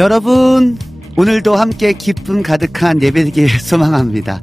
여러분, 오늘도 함께 기쁨 가득한 예배되길 소망합니다.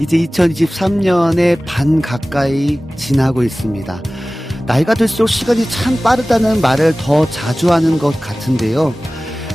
이제 2023년의 반 가까이 지나고 있습니다. 나이가 들수록 시간이 참 빠르다는 말을 더 자주 하는 것 같은데요.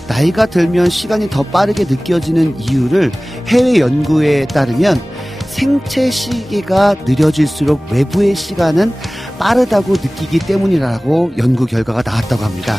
나이가 들면 시간이 더 빠르게 느껴지는 이유를 해외 연구에 따르면 생체 시계가 느려질수록 외부의 시간은 빠르다고 느끼기 때문이라고 연구 결과가 나왔다고 합니다.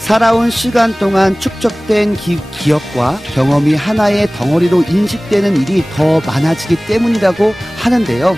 살아온 시간 동안 축적된 기, 기억과 경험이 하나의 덩어리로 인식되는 일이 더 많아지기 때문이라고 하는데요.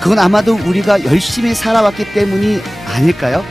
그건 아마도 우리가 열심히 살아왔기 때문이 아닐까요?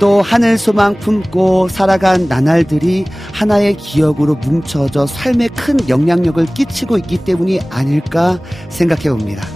또 하늘 소망 품고 살아간 나날들이 하나의 기억으로 뭉쳐져 삶에 큰 영향력을 끼치고 있기 때문이 아닐까 생각해 봅니다.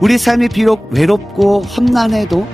우리 삶이 비록 외롭고 험난해도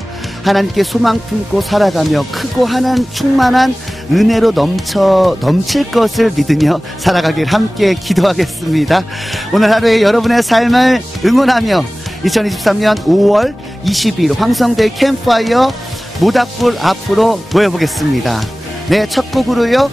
하나님께 소망 품고 살아가며 크고 하나는 충만한 은혜로 넘쳐 넘칠 것을 믿으며 살아가길 함께 기도하겠습니다. 오늘 하루에 여러분의 삶을 응원하며 2023년 5월 20일 황성대 캠파이어 모닥불 앞으로 모여보겠습니다. 네, 첫 곡으로요.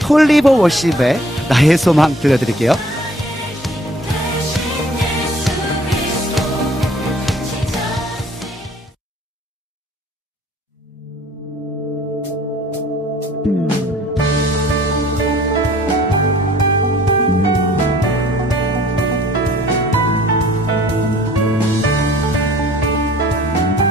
톨리버 워십의 나의 소망 들려드릴게요.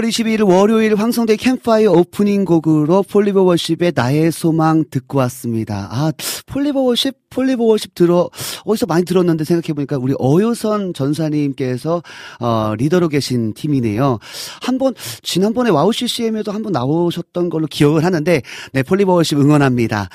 10월 22일 월요일 황성대 캠프파이어 오프닝 곡으로 폴리버 Worship의 나의 소망 듣고 왔습니다. 아, 폴리버 Worship, 폴리버 Worship 들어, 어디서 많이 들었는데 생각해보니까 우리 어효선 전도사님께서, 어, 리더로 계신 팀이네요. 한 번, 지난번에 WOW CCM에도 한번 나오셨던 걸로 기억을 하는데, 네, 폴리버 Worship 응원합니다.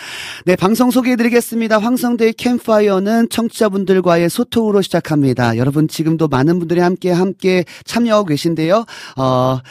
네, 방송 소개해드리겠습니다. 황성대 캠프파이어는 청취자분들과의 소통으로 시작합니다. 여러분 지금도 많은 분들이 함께, 함께 참여하고 계신데요. 어, 어,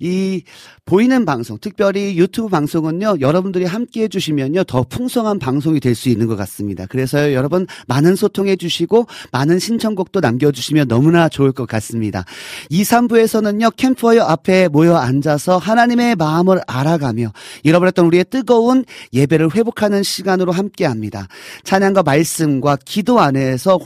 이 보이는 방송, 특별히 유튜브 방송은요, 여러분들이 함께 해주시면요, 더 풍성한 방송이 될 수 있는 것 같습니다. 그래서 여러분 많은 소통해 주시고, 많은 신청곡도 남겨주시면 너무나 좋을 것 같습니다. 2, 3부에서는요, 캠프웨어 앞에 모여 앉아서 하나님의 마음을 알아가며, 잃어버렸던 우리의 뜨거운 예배를 회복하는 시간으로 함께 합니다. 찬양과 말씀과 기도 안에서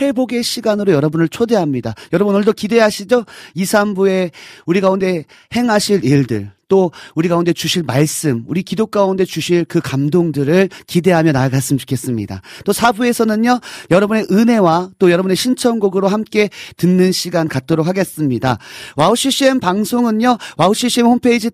회복의 시간으로 여러분을 초대합니다. 여러분 오늘도 기대하시죠? 2, 3부에 우리 가운데 행하실 일들, 또 우리 가운데 주실 말씀, 우리 기도 가운데 주실 그 감동들을 기대하며 나아갔으면 좋겠습니다. 또 4부에서는요, 여러분의 은혜와 또 여러분의 신청곡으로 함께 듣는 시간 갖도록 하겠습니다. WOW CCM 방송은요, WOW CCM 홈페이지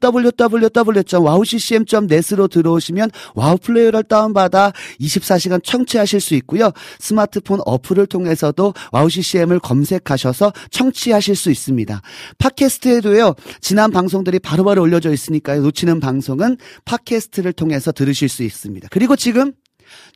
www.wowccm.net으로 들어오시면 WOW 플레이어를 다운받아 24시간 청취하실 수 있고요. 스마트폰 어플을 통해서도 WOW CCM을 검색하셔서 청취하실 수 있습니다. 팟캐스트에도요, 지난 방송들이 바로바로 올려 알려져 있으니까요. 놓치는 방송은 팟캐스트를 통해서 들으실 수 있습니다. 그리고 지금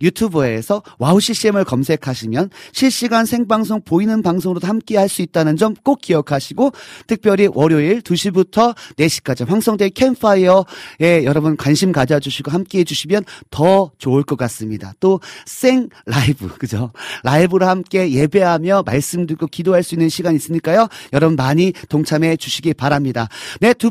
유튜브에서 WOW CCM을 검색하시면 실시간 생방송 보이는 방송으로도 함께 할 수 있다는 점 꼭 기억하시고 특별히 월요일 2시부터 4시까지 황성대 캠프파이어에 여러분 관심 가져주시고 함께 해주시면 더 좋을 것 같습니다. 또 생 라이브 그죠? 라이브로 함께 예배하며 말씀 듣고 기도할 수 있는 시간 있으니까요. 여러분 많이 동참해 주시기 바랍니다. 네, 두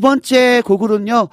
번째 곡으로는요.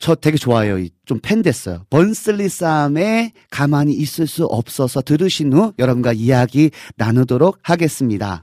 저 되게 좋아요. 좀 팬 됐어요. 번슬리 쌈에 가만히 있을 수 없어서 들으신 후 여러분과 이야기 나누도록 하겠습니다.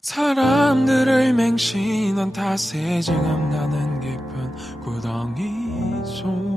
사람들을 맹신한 탓에 지금 나는 깊은 구덩이죠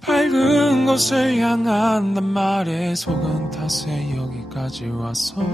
밝은 곳을 향한단 말에 속은 탓에 여기까지 왔어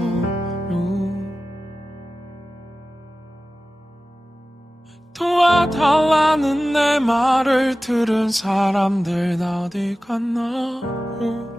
도와달라는 내 말을 들은 사람들 다 어디 갔나요?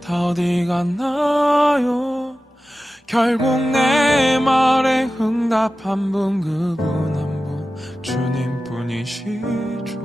다 어디 갔나요? 결국 내 말에 응답한 분 그분 한 분 주님뿐이시죠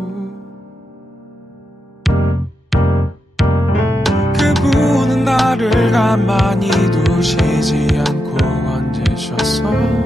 그분은 나를 가만히 두시지 않고 건지셨어요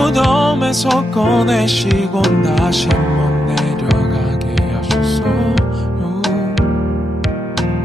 무덤에서 꺼내시고 다시 못 내려가게 하셨어요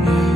yeah.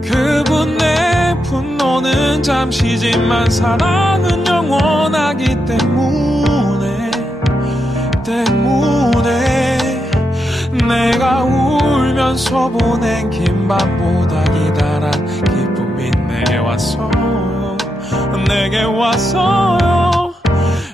그분의 분노는 잠시지만 사랑은 영원하기 때문에 때문에 내가 울면서 보낸 긴 밤보다 기다란 기쁨이 내게 왔어요 내게 왔어요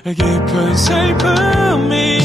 깊은 슬픔이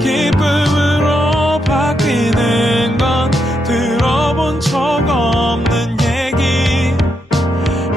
기쁨으로 바뀌는 건 들어본 적 없는 얘기.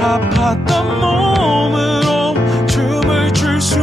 아팠던 몸으로 춤을 출 수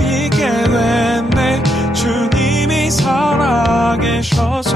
있게 됐네 주님이 살아계셔서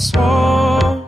있어서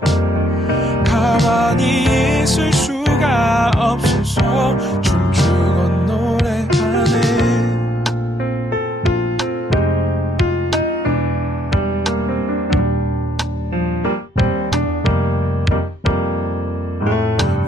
가만히 있을 수가 없어서 춤추고 노래하네.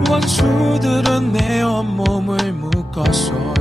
원수들은 내 온몸을 묶었어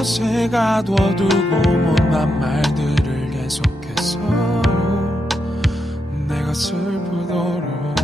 곳에 가둬두고 못난 말들을 계속했어요 내가 슬프도록.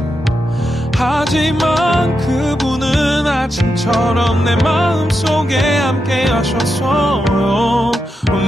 하지만 그분은 아침처럼 내 마음속에 함께 하셨어요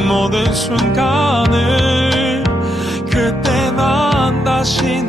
모든 순간을 그때 난 다시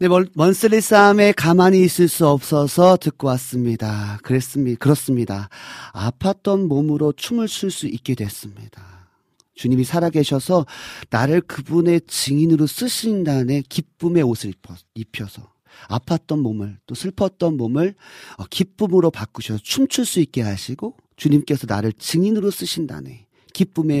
네, 먼- 먼슬리 싸움에 가만히 있을 수 없어서 듣고 왔습니다. 그랬습니다. 그렇습니다. 아팠던 몸으로 춤을 출 수 있게 됐습니다. 주님이 살아계셔서 나를 그분의 증인으로 쓰신다는 기쁨의 옷을 입혀, 입혀서 아팠던 몸을 또 슬펐던 몸을 어, 기쁨으로 바꾸셔서 춤출 수 있게 하시고 주님께서 나를 증인으로 쓰신다네 기쁨의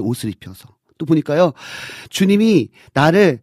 옷을 입혀서 또 보니까요 주님이 나를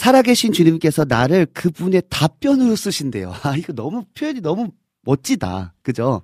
살아계신 주님께서 나를 그분의 답변으로 쓰신대요. 아, 이거 너무 표현이 너무 멋지다. 그죠?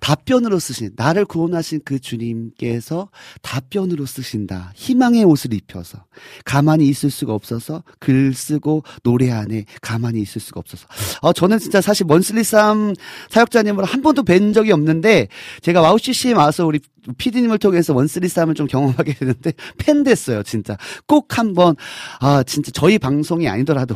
답변으로 쓰신, 나를 구원하신 그 주님께서 답변으로 쓰신다. 희망의 옷을 입혀서. 가만히 있을 수가 없어서 글 쓰고 노래하네. 가만히 있을 수가 없어서. 어, 저는 진짜 사실 Monthly Psalm 사역자님을 한 번도 뵌 적이 없는데, 제가 와우 CCM에 와서 우리 피디님을 통해서 원슬리 쌈을 좀 경험하게 되는데, 팬 됐어요, 진짜. 꼭 한번, 아, 진짜 저희 방송이 아니더라도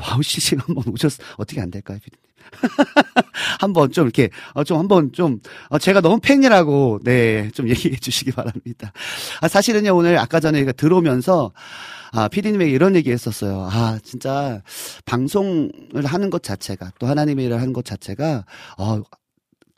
와우 CCM 한번 오셨, 어떻게 안 될까요, 피디님? 한번 좀 이렇게 어, 좀 한번 좀 어, 제가 너무 팬이라고 네 좀 얘기해 주시기 바랍니다. 아, 사실은요 오늘 아까 전에 들어오면서 아 피디님에게 이런 얘기했었어요. 아 진짜 방송을 하는 것 자체가 또 하나님의 일을 하는 것 자체가 어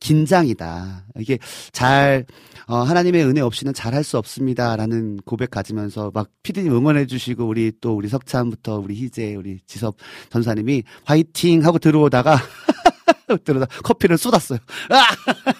긴장이다. 이게 잘, 어, 하나님의 은혜 없이는 잘 할 수 없습니다라는 고백 가지면서 막 피디님 응원해 주시고 우리 또 우리 석찬부터 우리 희재, 우리 지섭 전사님이 화이팅 하고 들어오다가 들어다 커피를 쏟았어요. 아!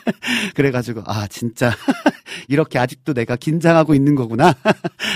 그래가지고 아 진짜 이렇게 아직도 내가 긴장하고 있는 거구나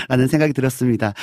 라는 생각이 들었습니다.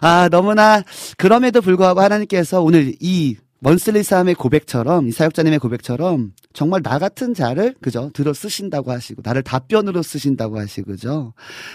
아 너무나 그럼에도 불구하고 하나님께서 오늘 이 먼슬리 싸움의 고백처럼 이 사역자님의 고백처럼 정말 나 같은 자를 그죠 들어 쓰신다고 하시고 나를 답변으로 쓰신다고 하시고 그죠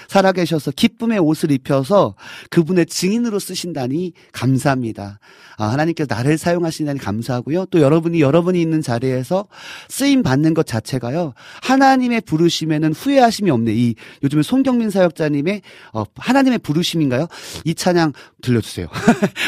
살아계셔서 기쁨의 옷을 입혀서 그분의 증인으로 쓰신다니 감사합니다. 아, 하나님께서 나를 사용하신다니 감사하고요. 또 여러분이 여러분이 있는 자리에서 쓰임 받는 것 자체가요 하나님의 부르심에는 후회하심이 없네. 이 요즘에 송경민 사역자님의 어, 하나님의 부르심인가요? 이 찬양 들려주세요.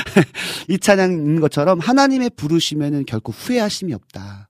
이 찬양인 것처럼 하나님의 부르심에는 결코 후회하심이 없다.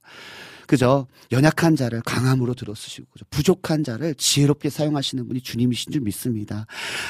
그죠? 연약한 자를 강함으로 들어쓰시고? 부족한 자를 지혜롭게 사용하시는 분이 주님이신 줄 믿습니다.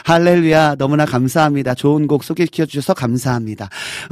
할렐루야. 너무나 감사합니다. 좋은 곡 소개시켜 주셔서 감사합니다.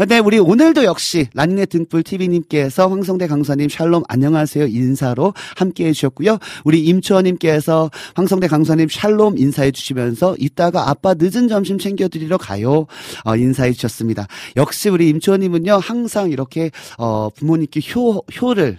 네, 우리 오늘도 역시 란네 등불 TV님께서 황성대 강사님 샬롬 안녕하세요 인사로 함께 해 주셨고요. 우리 임초원님께서 황성대 강사님 샬롬 인사해 주시면서 이따가 아빠 늦은 점심 챙겨드리러 가요. 어, 인사해 주셨습니다. 역시 우리 임초원님은요, 항상 이렇게, 어, 부모님께 효, 효를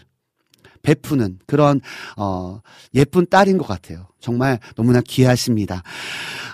베푸는 그런 어 예쁜 딸인 것 같아요. 정말 너무나 귀하십니다.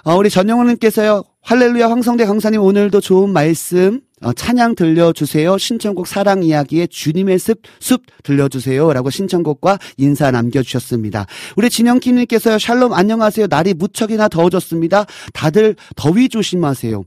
어, 우리 전영훈님께서요. 할렐루야 황성대 강사님 오늘도 좋은 말씀 어, 찬양 들려주세요. 신청곡 사랑 이야기의 주님의 숲, 숲 들려주세요. 라고 신청곡과 인사 남겨주셨습니다. 우리 진영키님께서요. 샬롬 안녕하세요. 날이 무척이나 더워졌습니다. 다들 더위 조심하세요.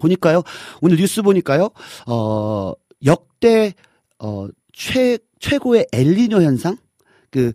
보니까요. 오늘 뉴스 보니까요. 어, 역대 어, 최, 최고의 엘리뇨 현상? 그,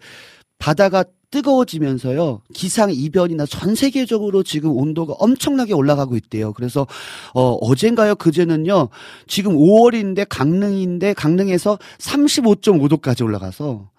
바다가 뜨거워지면서요, 기상 이변이나 전 세계적으로 지금 온도가 엄청나게 올라가고 있대요. 그래서, 어, 어젠가요, 그제는요, 지금 5월인데 강릉인데 강릉에서 35.5도까지 올라가서,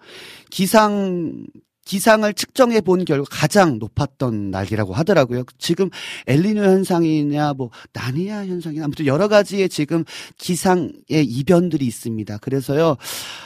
기상, 기상을 측정해 본 결과 가장 높았던 날이라고 하더라고요. 지금 엘리뇨 현상이냐 뭐 나니아 현상이나 아무튼 여러 가지의 지금 기상의 이변들이 있습니다. 그래서요.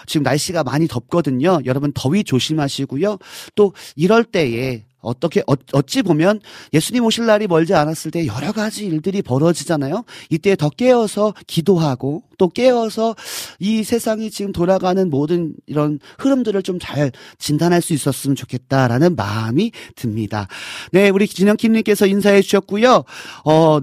지금 날씨가 많이 덥거든요. 여러분 더위 조심하시고요. 또 이럴 때에 어떻게 어, 어찌 보면 예수님 오실 날이 멀지 않았을 때 여러 가지 일들이 벌어지잖아요. 이때 더 깨어서 기도하고 또 깨어서 이 세상이 지금 돌아가는 모든 이런 흐름들을 좀 잘 진단할 수 있었으면 좋겠다라는 마음이 듭니다. 네, 우리 진영킴님께서 인사해 주셨고요. 어,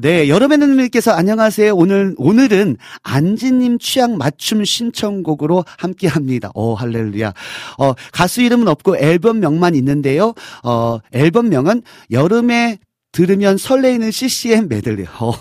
네, 여름에는님께서 안녕하세요. 오늘 오늘은 안지님 취향 맞춤 신청곡으로 함께합니다. 오 할렐루야. 어, 가수 이름은 없고 앨범명만 있는데요. 어, 앨범명은 여름에 들으면 설레이는 CCM 메들리. 어,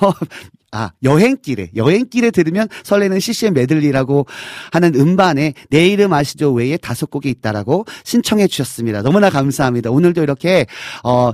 아, 여행길에, 여행길에 들으면 설레는 CCM 메들리라고 하는 음반에 내 이름 아시죠 외에 다섯 곡이 있다라고 신청해 주셨습니다. 너무나 감사합니다. 오늘도 이렇게, 어,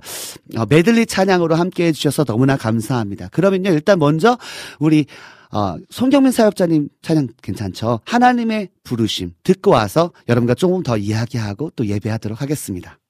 어 메들리 찬양으로 함께 해주셔서 너무나 감사합니다. 그러면요, 일단 먼저 우리, 어, 송경민 사역자님 찬양 괜찮죠? 하나님의 부르심 듣고 와서 여러분과 조금 더 이야기하고 또 예배하도록 하겠습니다.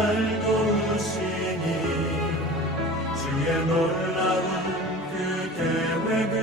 날 도우시니 주의 놀라운 그 계획을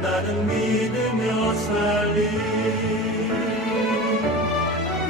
나는 믿으며 살리.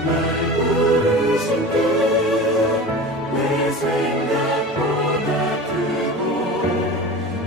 날 부르신 뜻내 생각보다 크고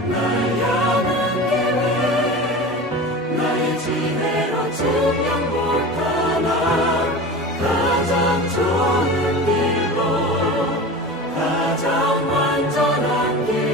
날 향한 계획 나의 지혜로 증명 못하나 가장 좋은 가장 완전한 길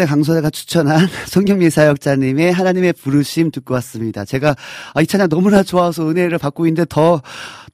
네, 황성대 강서대가 추천한 송경민 사역자님의 하나님의 부르심 듣고 왔습니다. 제가 아, 이 찬양 너무나 좋아서 은혜를 받고 있는데 더,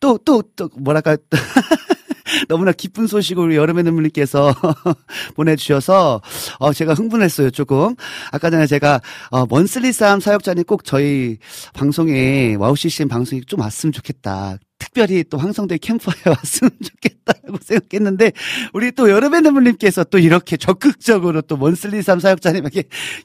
또, 또, 또, 뭐랄까. 너무나 기쁜 우리 여름의 눈물님께서 보내주셔서 어, 제가 흥분했어요 조금 아까 전에 제가 어, Monthly Psalm 사역자님 꼭 저희 방송에 와우 CCM 방송에 좀 왔으면 좋겠다 특별히 또 황성대 캠프에 왔으면 좋겠다고 생각했는데 우리 또 여름의 눈물님께서 또 이렇게 적극적으로 또 먼슬리 삼 사역자님에게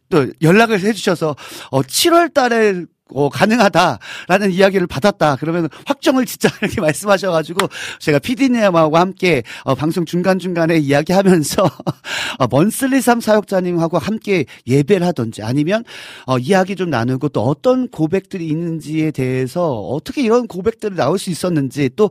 또 연락을 해주셔서 어 7월 달에 어, 가능하다라는 이야기를 받았다. 그러면 확정을 진짜 이렇게 말씀하셔가지고 제가 피디님하고 함께 어, 방송 중간 중간에 이야기하면서 어, 먼슬리삼 사역자님하고 함께 예배를 하든지 아니면 어, 이야기 좀 나누고 또 어떤 고백들이 있는지에 대해서 어떻게 이런 고백들이 나올 수 있었는지 또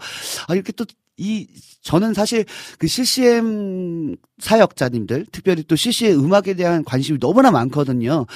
아, 이렇게 또이 저는 사실 그 CCM 사역자님들 특별히 또 CC의 음악에 대한 관심이 너무나 많거든요.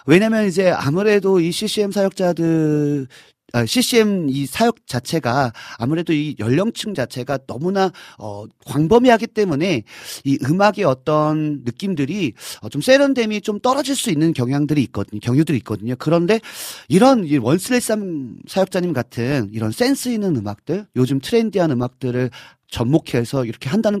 왜냐면 이제 아무래도 이 CCM 사역자들 아, CCM 이 사역 자체가 아무래도 이 연령층 자체가 너무나 어 광범위하기 때문에 이 음악의 어떤 느낌들이 어, 좀 세련됨이 좀 떨어질 수 있는 경향들이 있거든요. 경유들이 있거든요. 그런데 이런 이 원슬레삼 사역자님 같은 이런 센스 있는 음악들, 요즘 트렌디한 음악들을 접목해서 이렇게 한다는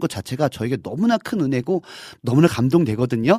것 자체가 저에게 너무나 큰 은혜고 너무나 감동되거든요.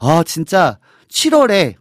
아, 진짜 7월에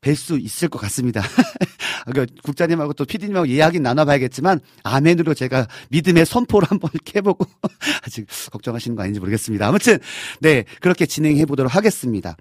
뵐 수 있을 것 같습니다. 그 국장님하고 또 PD님하고 이야기 나눠봐야겠지만 아멘으로 제가 믿음의 선포를 한번 해보고 아직 걱정하시는 거 아닌지 모르겠습니다. 아무튼 네 그렇게 진행해 보도록 하겠습니다.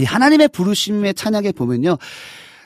이 하나님의 부르심의 찬양에 보면요.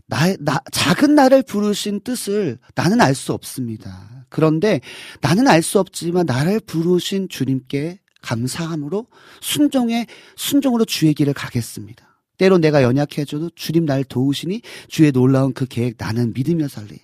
나, 나, 작은 나를 부르신 뜻을 나는 알 수 없습니다. 그런데 나는 알 수 없지만 나를 부르신 주님께 감사함으로 순종에, 순종으로 주의 길을 가겠습니다. 때로 내가 연약해져도 주님 날 도우시니 주의 놀라운 그 계획 나는 믿으며 살리.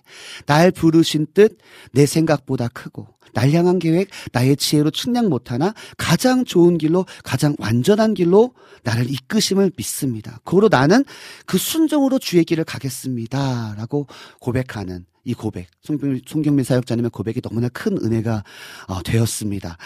날 부르신 뜻 내 생각보다 크고 날 향한 계획 나의 지혜로 측량 못하나 가장 좋은 길로 가장 완전한 길로 나를 이끄심을 믿습니다. 그로 나는 그 순종으로 주의 길을 가겠습니다. 라고 고백하는 이 고백. 송경민 사역자님의 고백이 너무나 큰 은혜가 어, 되었습니다.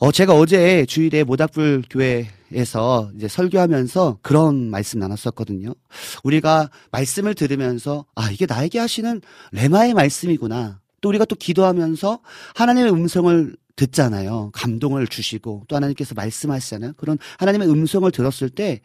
어, 제가 어제 주일에 모닥불 교회에서 이제 설교하면서 그런 말씀 나눴었거든요. 우리가 말씀을 들으면서, 아, 이게 나에게 하시는 레마의 말씀이구나. 또 우리가 또 기도하면서 하나님의 음성을 듣잖아요. 감동을 주시고 또 하나님께서 말씀하시잖아요. 그런 하나님의 음성을 들었을 때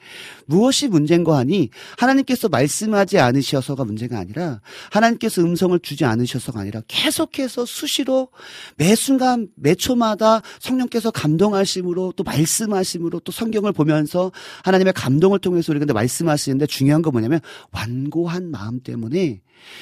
무엇이 문제인 거 하니 하나님께서 말씀하지 않으셔서가 문제가 아니라 하나님께서 음성을 주지 않으셔서가 아니라 계속해서 수시로 매 순간 매 초마다 성령께서 감동하심으로 또 말씀하심으로 또 성경을 보면서 하나님의 감동을 통해서 우리가 말씀하시는데 중요한 거 뭐냐면 완고한 마음 때문에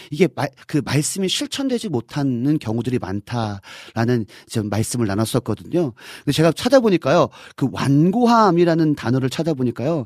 이게 마, 그 말씀이 실천되지 못하는 경우들이 많다라는 좀 말씀을 나눴었거든요. 근데 제가 찾아보니까요, 그 완고함이라는 단어를 찾아보니까요,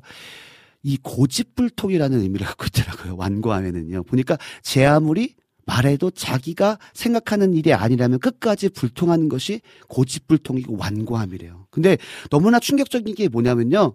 이 고집불통이라는 의미를 갖고 있더라고요. 완고함에는요. 보니까 제 아무리 말해도 자기가 생각하는 일이 아니라면 끝까지 불통하는 것이 고집불통이고 완고함이래요. 근데 너무나 충격적인 게 뭐냐면요.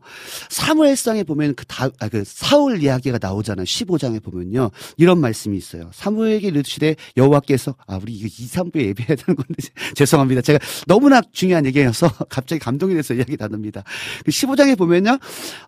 사무엘상에 보면 그 다, 아, 그 사울 이야기가 나오잖아요. 15장에 보면요. 이런 말씀이 있어요. 사무엘에게 이르시되 여호와께서, 아, 우리 이거 2, 3부에 예배해야 되는 건데, 죄송합니다. 제가 너무나 중요한 얘기여서 갑자기 감동이 돼서 이야기 나눕니다. 그 15장에 보면요.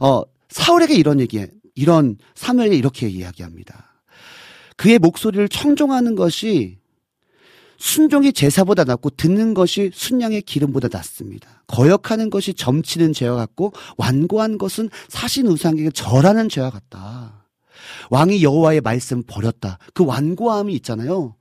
어, 사울에게 이런 얘기, 이런 사무엘이 이렇게 이야기합니다. 그의 목소리를 청종하는 것이 순종이 제사보다 낫고 듣는 것이 순양의 기름보다 낫습니다. 거역하는 것이 점치는 죄와 같고 완고한 것은 사신 우상에게 절하는 죄와 같다. 왕이 여호와의 말씀 버렸다. 그 완고함이 있잖아요.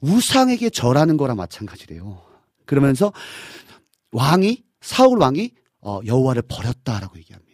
우상에게 절하는 거랑 마찬가지래요. 그러면서 왕이 사울 왕이 어, 여호와를 버렸다라고 얘기합니다.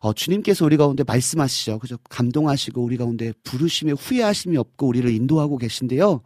어, 주님께서 우리 가운데 말씀하시죠. 그죠? 감동하시고 우리 가운데 부르심에 후회하심이 없고 우리를 인도하고 계신데요.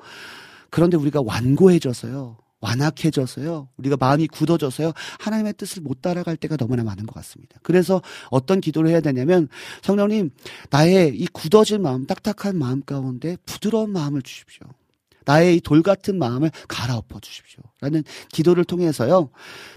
그런데 우리가 완고해져서요. 완악해져서요. 우리가 마음이 굳어져서요. 하나님의 뜻을 못 따라갈 때가 너무나 많은 것 같습니다. 그래서 어떤 기도를 해야 되냐면 성령님 나의 이 굳어진 마음, 딱딱한 마음 가운데 부드러운 마음을 주십시오. 나의 이 돌 같은 마음을 갈아엎어 주십시오. 라는 기도를 통해서요.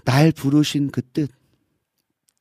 날 부르신 그 뜻,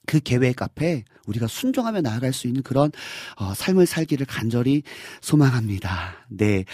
그 계획 앞에 우리가 순종하며 나아갈 수 있는 그런 어, 삶을 살기를 간절히 소망합니다. 네.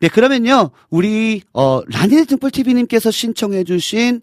네, 그러면요. 우리 어 라니네 등불 TV님께서 신청해 주신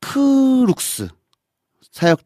크룩스 사역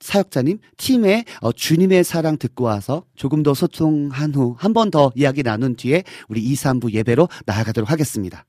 사역자님 팀의 어, 주님의 사랑 듣고 와서 조금 더 소통한 후 한 번 더 이야기 나눈 뒤에 우리 2, 3부 예배로 나아가도록 하겠습니다.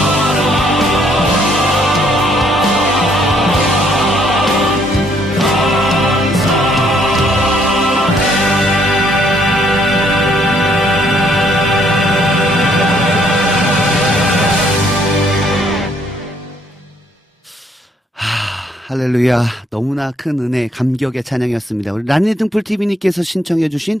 큰 은혜, 감격의 찬양이었습니다. 우리 라니 등불 TV님께서 신청해주신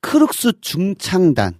크룩스 중창단.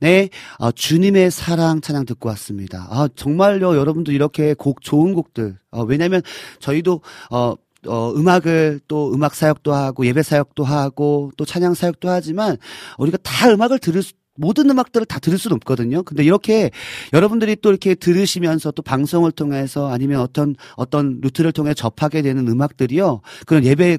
네, 어, 주님의 사랑 찬양 듣고 왔습니다. 아, 정말요, 여러분도 이렇게 곡, 좋은 곡들. 어, 왜냐면 저희도, 어, 어, 음악을 또 음악 사역도 하고 예배 사역도 하고 또 찬양 사역도 하지만 우리가 다 음악을 들을 수, 모든 음악들을 다 들을 수는 없거든요. 근데 이렇게 여러분들이 또 이렇게 들으시면서 또 방송을 통해서 아니면 어떤 어떤 루트를 통해 접하게 되는 음악들이요. 그런 예배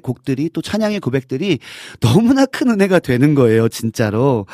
곡들이 또 찬양의 고백들이 너무나 큰 은혜가 되는 거예요, 진짜로.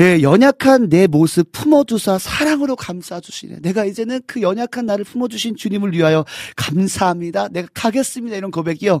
예, 연약한 내 모습 품어주사 사랑으로 감싸주시네. 내가 이제는 그 연약한 나를 품어주신 주님을 위하여 감사합니다. 내가 가겠습니다. 이런 고백이요.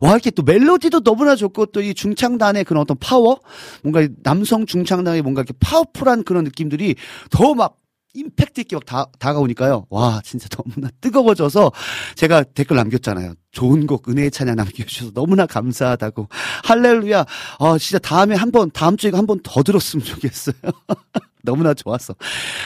와, 이렇게 또 멜로디도 너무나 좋고 또 이 중창단의 그런 어떤 파워? 뭔가 남성 중창단의 뭔가 이렇게 파워풀한 그런 느낌들이 더 막 임팩트 있게 막 다, 다가오니까요. 와, 진짜 너무나 뜨거워져서 제가 댓글 남겼잖아요. 좋은 곡, 은혜의 찬양 남겨주셔서 너무나 감사하다고. 할렐루야. 아, 진짜 다음에 한 번, 다음 주에 한 번 더 들었으면 좋겠어요. 너무나 좋았어.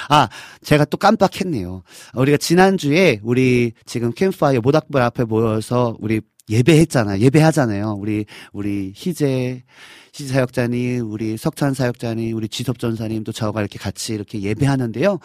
아, 제가 또 깜빡했네요. 우리가 지난주에 우리 지금 캠파이어 모닥불 앞에 모여서 우리 예배했잖아요. 예배하잖아요. 우리, 우리 희재, 희재 사역자님, 우리 석찬 사역자님, 우리 지섭 전사님 또 저가 이렇게 같이 이렇게 예배하는데요.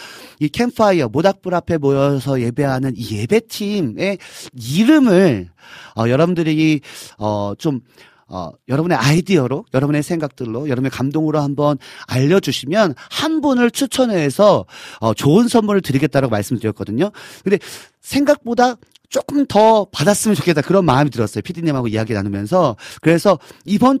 이 캠파이어 모닥불 앞에 모여서 예배하는 이 예배팀의 이름을, 어, 여러분들이, 어, 좀, 어, 여러분의 아이디어로, 여러분의 생각들로, 여러분의 감동으로 한번 알려주시면 한 분을 추천해서 어, 좋은 선물을 드리겠다라고 말씀드렸거든요. 근데 생각보다 조금 더 받았으면 좋겠다 그런 마음이 들었어요. 피디님하고 이야기 나누면서 그래서 이번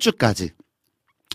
주까지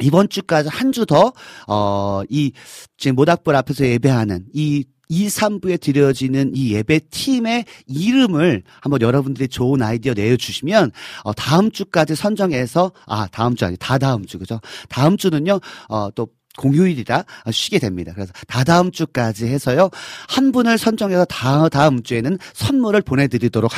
이번 주까지 한 주 더, 어, 이, 지금 모닥불 앞에서 예배하는 이 2, 3부에 드려지는 이 예배 팀의 이름을 한번 여러분들이 좋은 아이디어 내어주시면, 어, 다음 주까지 선정해서, 아, 다음 주 아니, 다 다음 주, 그죠? 다음 주는요, 어, 또, 공휴일이라 쉬게 됩니다. 그래서 다다음 주까지 해서요. 한 분을 선정해서 다, 다음 주에는 선물을 보내드리도록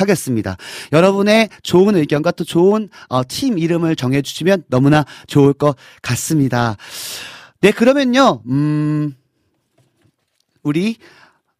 하겠습니다. 여러분의 좋은 의견과 또 좋은 어, 팀 이름을 정해주시면 너무나 좋을 것 같습니다. 네, 그러면요. 음, 우리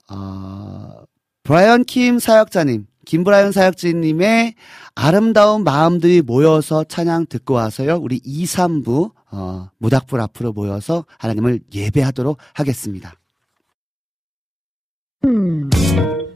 어, 브라이언 킴 사역자님, 김브라이언 사역자님의 아름다운 마음들이 모여서 찬양 듣고 와서요. 우리 2, 3부 어, 모닥불 앞으로 모여서 하나님을 예배하도록 하겠습니다.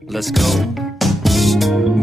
Let's go.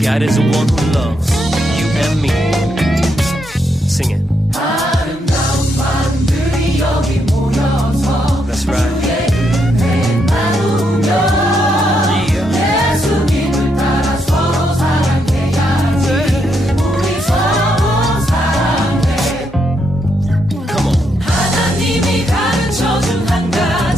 God is the one who loves you and me. Sing it.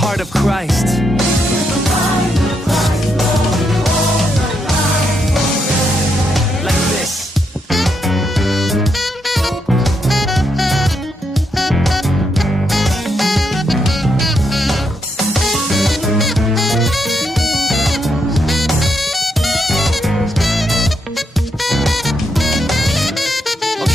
Heart of Christ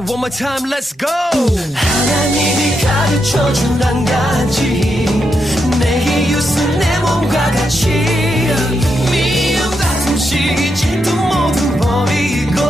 right, one more time, let's go. 하나님이 가르쳐 준 한 가지. 내 이웃은 내 몸과 같이. 미움 다툼 시기 질투 모두 버리고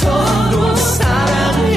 서로 사랑해.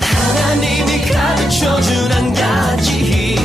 하나님이 가르쳐 준 한 가지.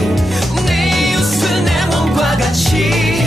내 이웃은 내 몸과 같이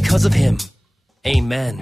because of him amen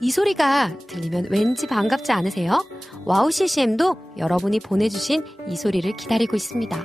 이 소리가 들리면 왠지 반갑지 않으세요? 와우 CCM도 여러분이 보내주신 이 소리를 기다리고 있습니다.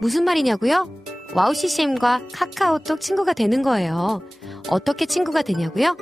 무슨 말이냐고요? 와우 CCM과 카카오톡 친구가 되는 거예요. 어떻게 친구가 되냐고요?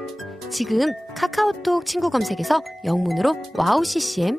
지금 카카오톡 친구 검색에서 영문으로 와우 CCM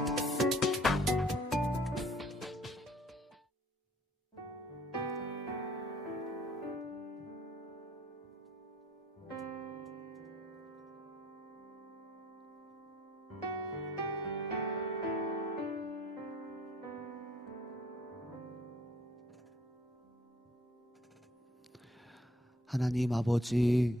하나님 아버지,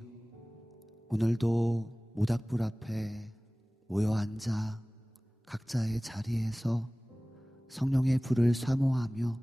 오늘도 모닥불 앞에 모여 앉아 각자의 자리에서 성령의 불을 사모하며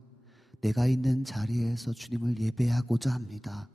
내가 있는 자리에서 주님을 예배하고자 합니다.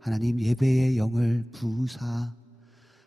하나님 예배의 영을 부으사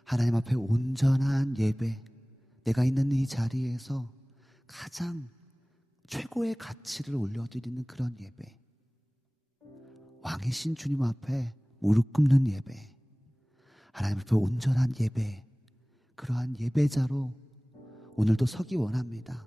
하나님 앞에 온전한 예배, 내가 있는 이 자리에서 가장 최고의 가치를 올려드리는 그런 예배. 왕이신 주님 앞에 무릎 꿇는 예배, 하나님 앞에 온전한 예배, 그러한 예배자로 오늘도 서기 원합니다.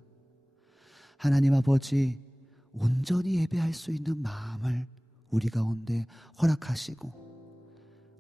하나님 아버지, 온전히 예배할 수 있는 마음을 우리 가운데 허락하시고,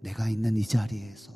내가 있는 이 자리에서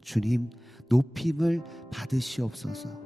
주님 높임을 받으시옵소서,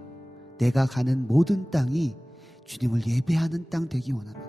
내가 가는 모든 땅이 주님을 예배하는 땅 되기 원합니다.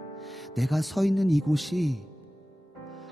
내가 서 있는 이곳이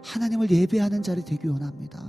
하나님을 예배하는 자리 되기 원합니다.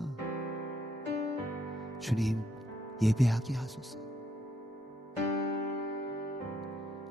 주님, 예배하게 하소서.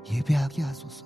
예배하게 하소서.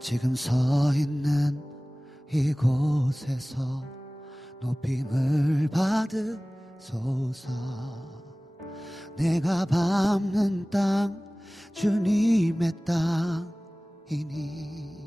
지금 서 있는 이곳에서 높임을 받으 소서 내가 밟는 땅 주님의 땅이니.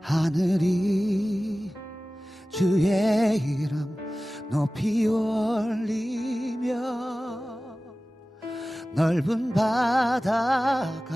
하늘이 주의 이름 높이 올리며 넓은 바다가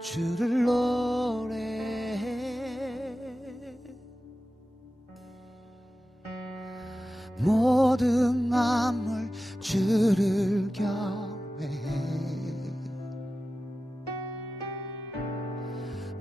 주를 노래 모든 만물 주를 경배해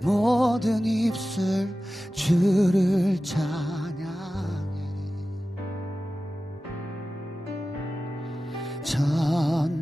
모든 입술 주를 찬양해.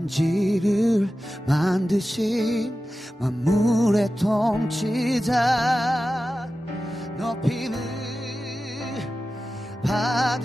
천지를 만드신 만물의 통치자 높임을 받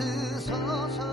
으소서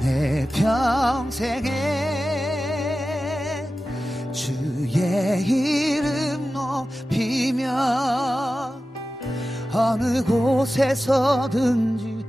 내 평생에 주의 이름 높이며 어느 곳에서든지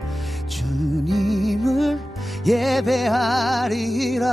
주님을 예배하리라.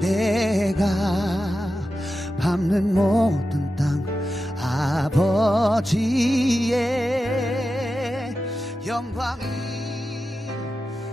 내가 밟는 모든 땅 아버지의 영광이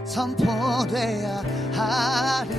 선포돼야 하리.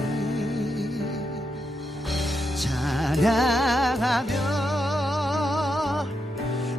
찬양하며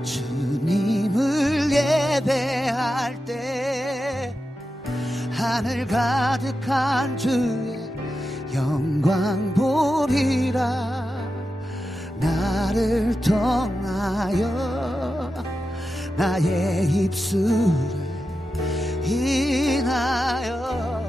주님을 예배할 때 하늘 가득한 주의 영광 보리라. 나를 통하여 나의 입술을 인하여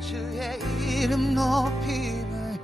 주의 이름 높임을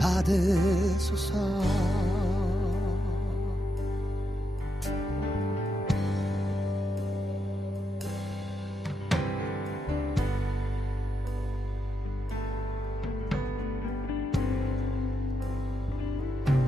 받으소서.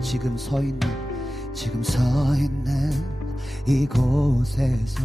지금 서 있는 지금 서 있는 이곳에서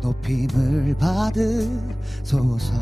높임을 받으소서.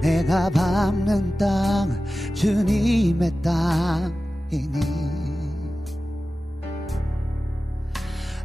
내가 밟는 땅 주님의 땅이니.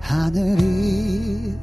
하늘이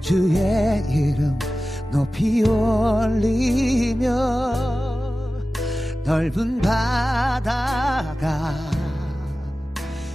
주의 이름 높이 올리며 넓은 바다가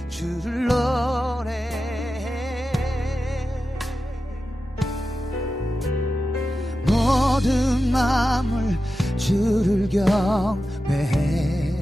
주를 노래 모든 마음을 주를 경배해.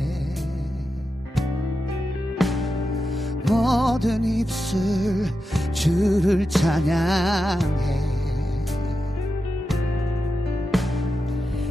모든 입술 주를 찬양해.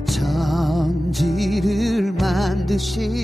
천지를 만드신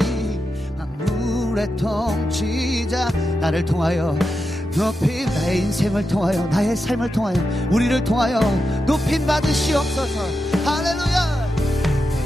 만물의 통치자 나를 통하여 높임 나의 인생을 통하여 나의 삶을 통하여 우리를 통하여 높임 받으시옵소서. 할렐루야!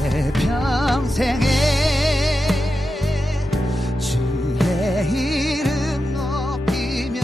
내 평생에 주의 이름 높이며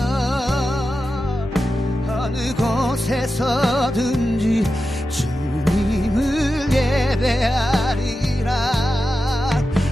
어느 곳에서든지 주님을 예배하리라.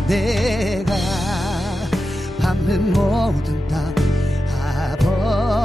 내가 밟는 모든 땅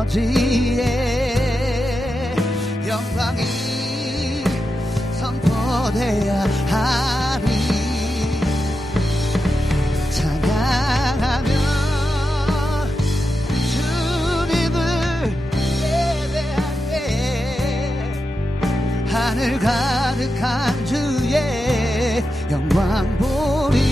아버지의 영광이 선포돼야 하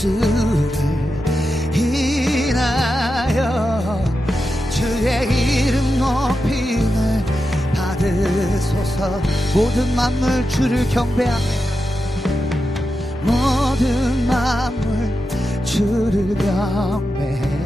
입술을 인하여 주의 이름 높임을 받으소서. 모든 만물 주를 경배하며 모든 만물 주를 경배해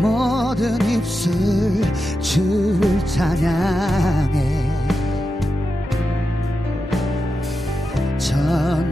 모든 입술 주를 찬양해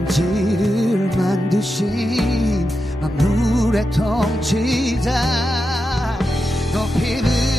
천지를 만드신 만물의 통치자 높이는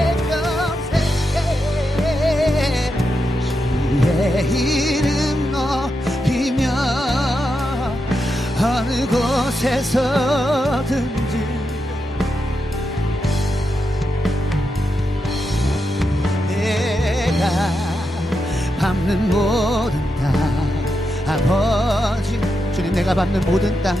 내가 밟는 모든 땅이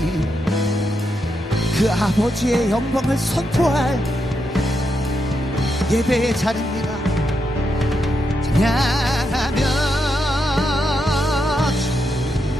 그 아버지의 영광을 선포할 예배의 자리입니다. 찬양하며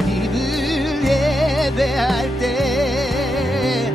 주님을 예배할 때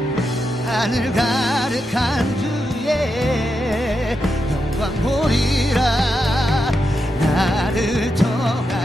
하늘 가득한 주의 영광 보리라. 나를 통하여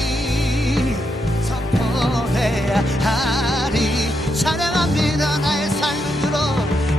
해야 하리 찬양합니다. 나의 삶을 들어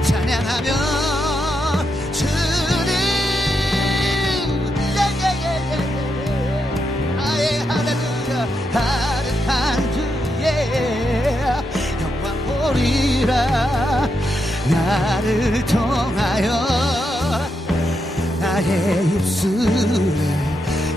찬양하며 주님. 예예예예 나의 할렐루야. 가득한 주의 영광 보리라. 나를 통하여 나의 입술에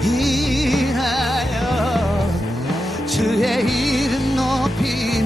인하여 주의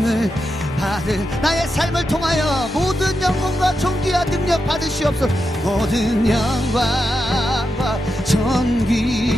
높임을 받을 나의 삶을 통하여 모든 영광과 존귀와 능력 받으시옵소서. 모든 영광과 존귀와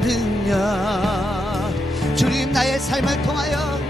능력 주님 나의 삶을 통하여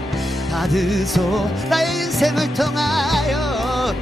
받으소. 나의 인생을 통하여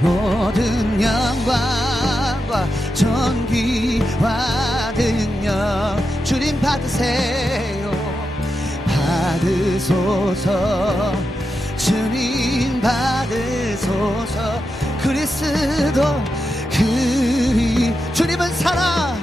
모든 영광과 존귀와 능력 주님 받으세요 받으소서. 주님 받으소서. 그리스도 그리 주님은 살아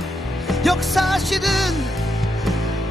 역사하시는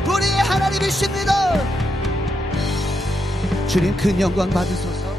우리의 하나님이십니다. 주님 큰 영광 받으소서.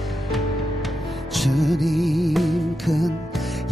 주님 큰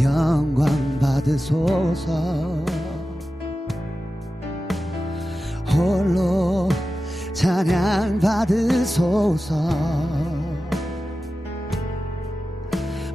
영광 받으소서. 홀로 찬양 받으소서.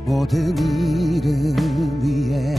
모든 이름 위에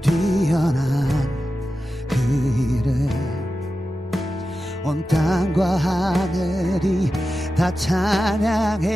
뛰어난 그 이름 온 땅과 하늘이 다 찬양해.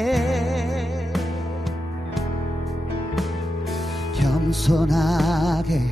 겸손하게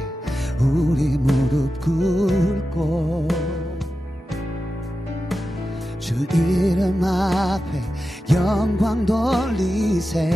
우리 무릎 꿇고 주 이름 앞에 영광 돌리세.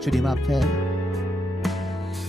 주님 앞에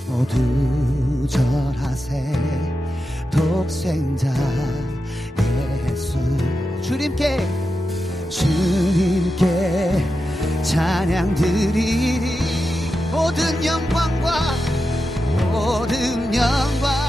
모두 절하세. 독생자 예수. 주님께 주님께 찬양 드리리. 모든 영광과 모든 영광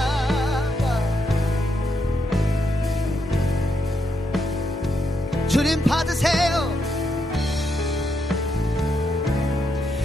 주님 받으세요.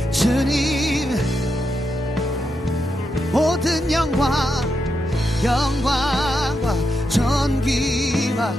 주님 모든 영광 영광과 존귀와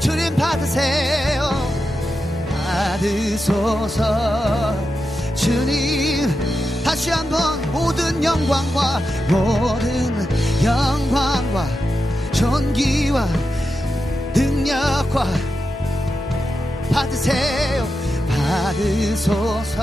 주님 받으세요. 받으소서. 주님 다시 한번 모든 영광과 모든 영광과 존귀와 능력과 받으세요. 받으소서.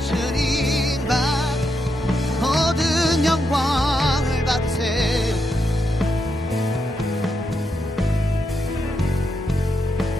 주님 받 모든 영광을 받으세요.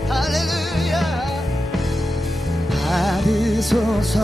할렐루야. 받으소서.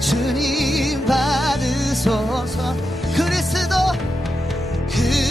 주님 받으소서. 그리스도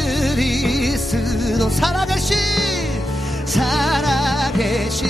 그리스도 살아계신 살아계신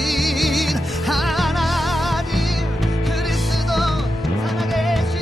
하나님 그리스도 살아계신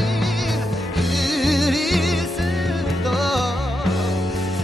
그리스도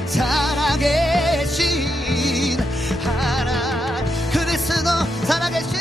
살아계신 하나 그리스도 살아계신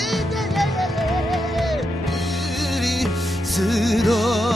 그리스도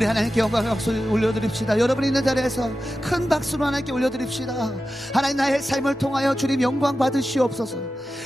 우리 하나님께 영광의 박수 올려드립시다. 여러분 있는 자리에서 큰 박수로 하나님께 올려드립시다. 하나님 나의 삶을 통하여 주님 영광 받으시옵소서.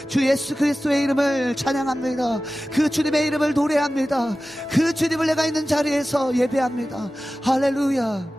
주 예수 그리스도의 이름을 찬양합니다. 그 주님의 이름을 노래합니다. 그 주님을 내가 있는 자리에서 예배합니다. 할렐루야.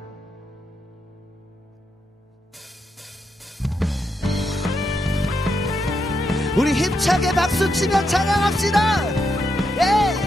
우리 힘차게 박수 치며 찬양합시다. 예!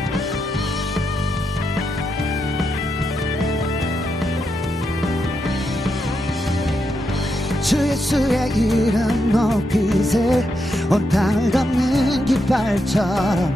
주주 예수의 이름 높이세. 온 땅을 덮는 깃발처럼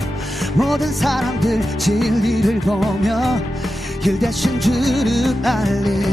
모든 사람들 진리를 보며 길 대신 주를 알리.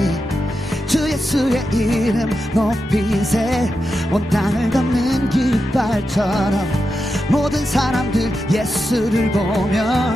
주 예수의 이름 높이세. 온 땅을 덮는 깃발처럼 모든 사람들 예수를 보며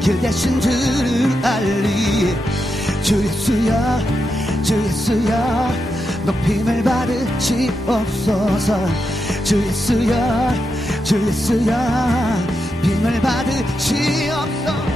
길 대신 주를 알리. 주 예수여 주 예수여 높임을 받으시옵소서. 주 예수여 주 예수여 빔을 받으시옵소서.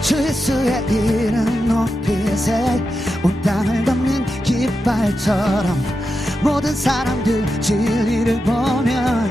주 예수의 이름 높이세 온 땅을 덮는 깃발처럼 모든 사람들 진리를 보며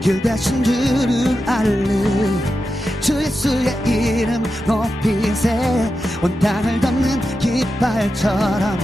길 대신 주를 알리. 주 예수의 이름 높이세. 온 땅을 덮는 깃발처럼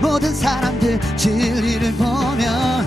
모든 사람들 진리를 보며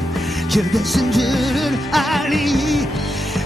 길 대신 주를 알리.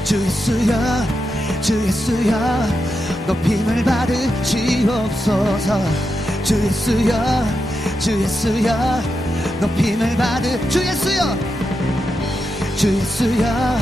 주 예수여 주 예수여 높임을 받으시옵소서. 주 예수여 주 예수여 높임을 받으 주 예수여. 주 예수여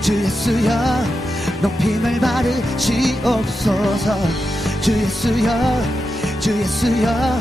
주 예수여. 높임을 받으시옵소서. 주 예수여 주 예수여.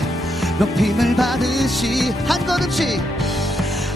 높임을 받으시 한 걸음씩.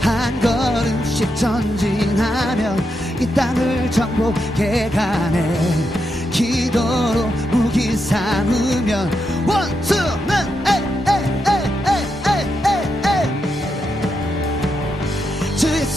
한 걸음씩 전진하며 이 땅을 정복해 가네. 기도로 무기 삼으면 원수는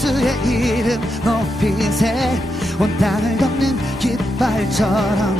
예수의 이름 높이세 온 땅을 덮는 깃발처럼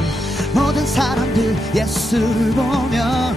모든 사람들 예수를 보며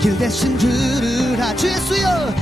길 대신 주를 아주 예수여!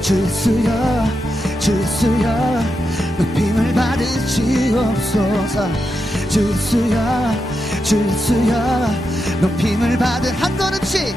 주 예수여! 주 예수여! 높임을 받으시옵소서. 주 예수여! 주 예수여! 높임을 받은 한 걸음씩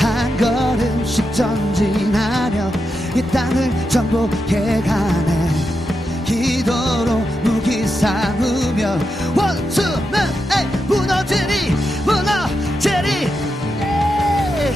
한 걸음씩 전진하며 이 땅을 정복해 가네. 기도로 무기 삼으며 원수는 에이, 무너지리 무너지리. 예.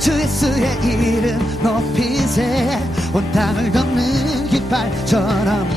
주 예수의 이름 높이세. 온 땅을 덮는 깃발처럼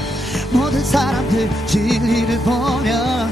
모든 사람들 진리를 보며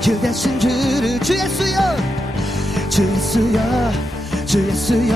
길 대신 주를 주 예수여 주 예수여 주 예수여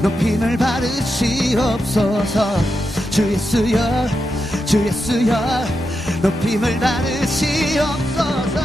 높임을 받으시옵소서 주 예수여 주 예수여 높임을 받으시옵소서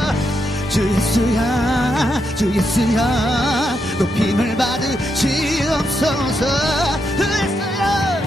주 예수야 주 예수야 높임을 받으시옵소서 주 예수야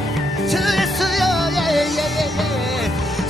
주 예수야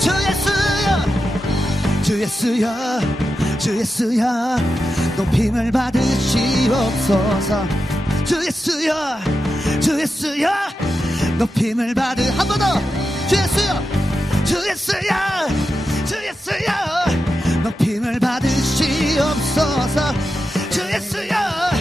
주 예수야 주 예수야 주 예수야 높임을 받으시옵소서 주 예수야 주 예수야 높임을 받으 한 번 더. 주 예수야 주 예수야 주 예수야 높임을 받으시옵소서. 주 예수야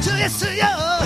주 예수야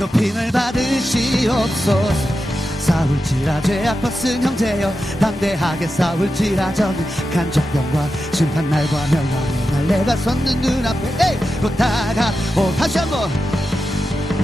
높임을 받으시옵소서. 싸울지라 죄악 벗은 형제여 담대하게 싸울지라 저기 간접병과 심판날과 멸망의 날 내가 섰는 눈앞에 에이 걷다가 오 다시 한번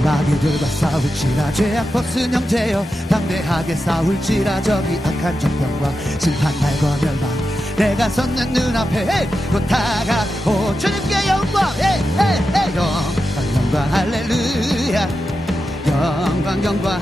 마귀들과 싸울지라. 죄악 벗은 형제여. 담대하게 싸울지라. 저기 악한 적병과 심판날과 멸망. 내가 섰는 눈앞에 에이 걷다가 오 주님께 영광. 영광 영광 할렐루야. 영광 영광.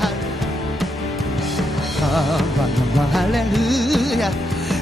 영광 영광 할렐루야.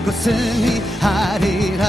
곧 승리하리라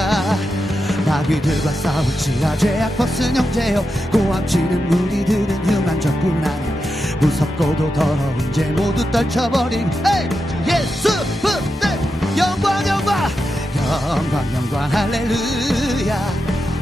마귀들과 싸울지라 죄악 벗은 형제여 고함치는 무리들은 흉한 적군 아니 무섭고도 더러운 죄 모두 떨쳐버린. 에이 예수 붙들 영광 영광! 영광 영광 할렐루야!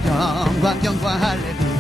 영광 영광 할렐루야!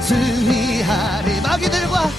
승리하리 마귀들과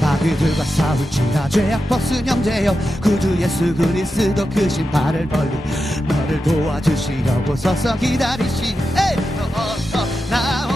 마귀들과 싸울지라 죄악 벗은 형제여. 구주 예수 그리스도 그 신발을 벌리 너를 도와주시려고 서서 기다리시. 에이 어서 나오.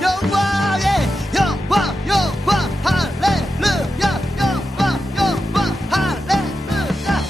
영광의 영광 영광 할렐루야. 영광 영광 할렐루야.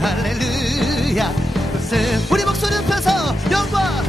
할렐루야. 그것은 우리 목소리 높여서 영광.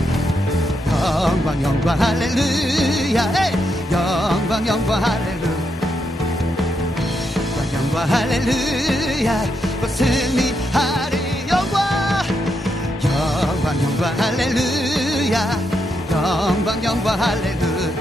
영광 영광 할렐루야. 에이! 영광 영광 할렐루야 영광 할렐루야. 그 승리하리 영광 영광 영광 할렐루야. 영광 영광 할렐루야.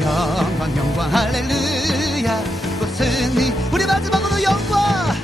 영광 영광 할렐루야. 그 승리 우리 마지막으로 영광.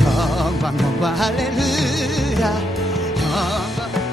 영광 영광 할렐루야. 영광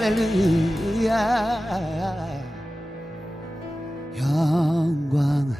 할렐루야. 영광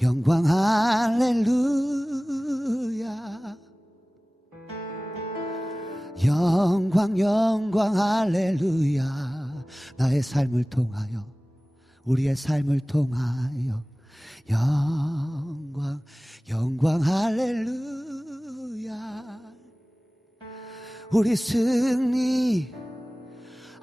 영광 할렐루야. 영광 영광 할렐루야. 나의 삶을 통하여 우리의 삶을 통하여. 영광 영광 할렐루야. 우리 승리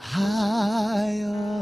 하였다.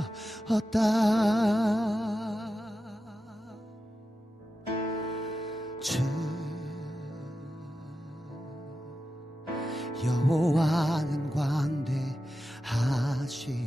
주 여호와는 광대하시도다.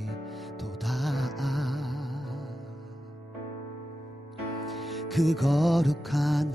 그 거룩한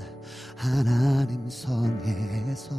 하나님 성에서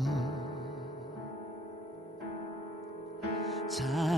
찬양할지어다.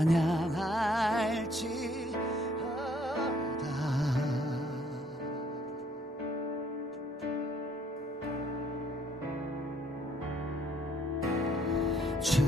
주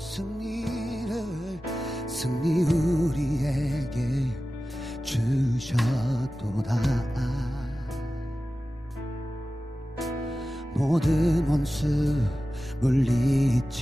승리를 승리 우리에게 주셨도다. 모든 원수 물리치셨네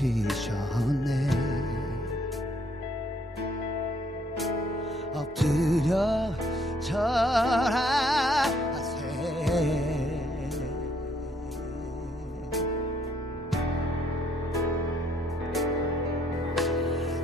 엎드려 절하세.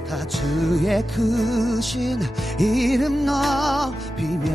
다 주의 크신 이름 높이며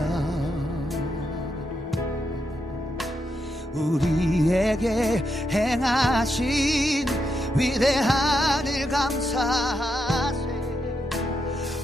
우리에게 행하신 위대한 일 감사하세.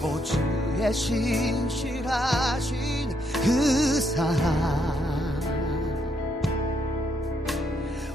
오 주의 신실하신 그 사랑.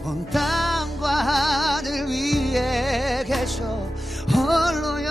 온 땅과 하늘 위에 계셔 홀로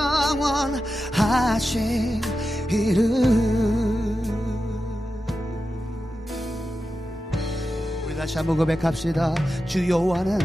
영원하신 이름. 우리 다시 한번 고백합시다. 주 여호와는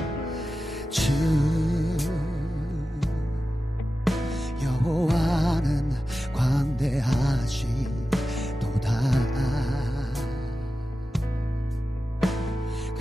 주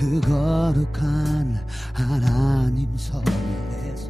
그 거룩한 하나님 성에서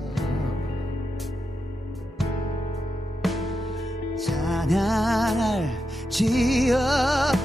찬양할 지어다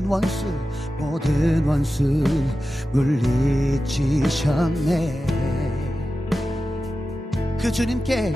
모든 원수 모든 원수 물리치셨네. 그 주님께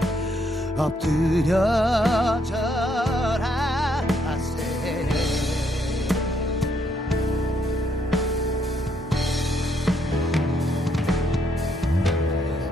엎드려 절하세.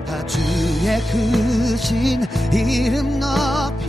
다 주의 크신 이름 높이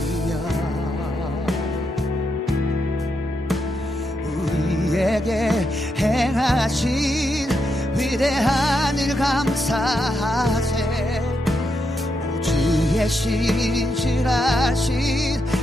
며 우리에게 행하신 위대한 일 감사하세. 오 주의 신실하신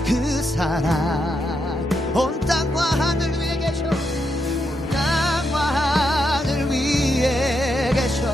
그 사랑 온 땅과 하늘 위에 계셔. 온 땅과 하늘 위에 계셔.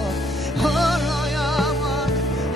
홀로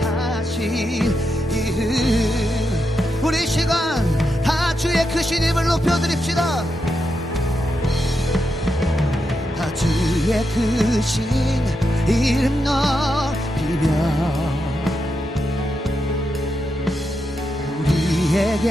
영원하신 이름. 우리 시간 다 주의 크신 힘을 높여드립시다 주의 크신 이름 높이며 우리에게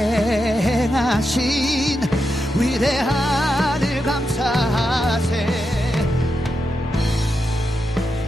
행하신 위대한 일 감사하세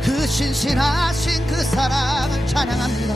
그 신실하신 그 사랑을 찬양합니다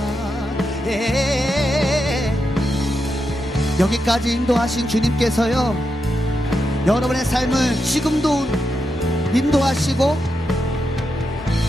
예. 여기까지 인도하신 주님께서요 여러분의 삶을 지금도 인도하시고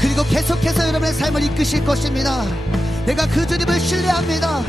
그리고 계속해서 여러분의 삶을 이끄실 것입니다. 내가 그 주님을 신뢰합니다.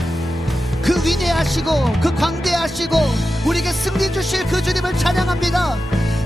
그 위대하시고 그 광대하시고 우리에게 승리 주실 그 주님을 찬양합니다.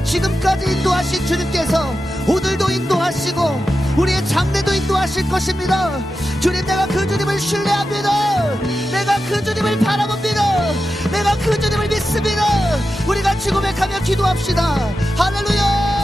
지금까지 인도하신 주님께서 오늘도 인도하시고 우리의 장래도 인도하실 것입니다. 주님 내가 그 주님을 신뢰합니다. 내가 그 주님을 바라봅니다. 내가 그 주님을 믿습니다. 우리 같이 고백하며 기도합시다. 할렐루야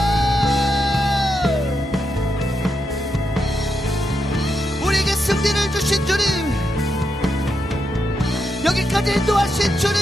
여기까지 인도하신 주님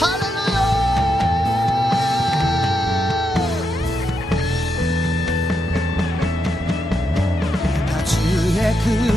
할렐루야! 다 주의 크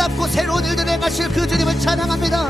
놀랍고 새로운 일들 행하실 그 주님을 찬양합니다.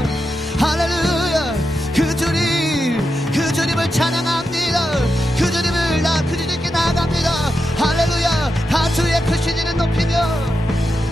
할렐루야. 그 주님 그 주님을 찬양합니다. 그 주님을 나 그 주님께 나아갑니다. 할렐루야. 다 주의 크신 이름 높이며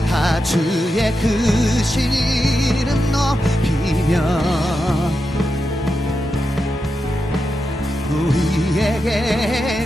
다 주의 크신 이름 높이며 우리에게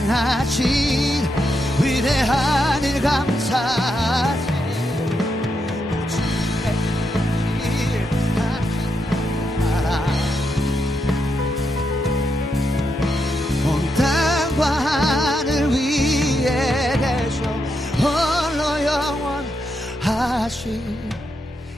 행하신 위대한 일 감사 하늘 위에 계셔 홀로 영원하신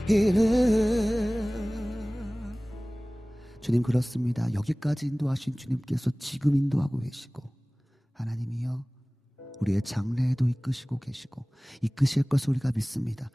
이름 주님 그렇습니다. 여기까지 인도하신 주님께서 지금 인도하고 계시고 하나님이여 우리의 장래에도 이끄시고 계시고 이끄실 것을 우리가 믿습니다.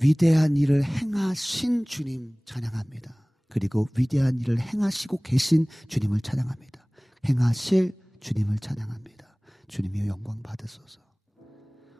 위대한 일을 행하신 주님 찬양합니다. 그리고 위대한 일을 행하시고 계신 주님을 찬양합니다. 행하실 주님을 찬양합니다. 주님이여 영광 받으소서.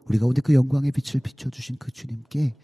우리 가운데 그 영광의 빛을 비춰주신 그 주님께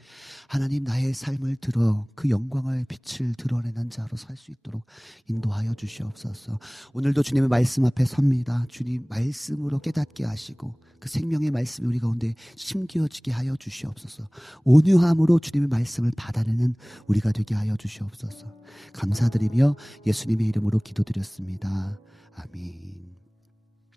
하나님 나의 삶을 들어 그 영광의 빛을 드러내는 자로 살 수 있도록 인도하여 주시옵소서. 오늘도 주님의 말씀 앞에 섭니다. 주님 말씀으로 깨닫게 하시고 그 생명의 말씀이 우리 가운데 심기어지게 하여 주시옵소서. 온유함으로 주님의 말씀을 받아내는 우리가 되게 하여 주시옵소서. 감사드리며 예수님의 이름으로 기도드렸습니다. 아멘.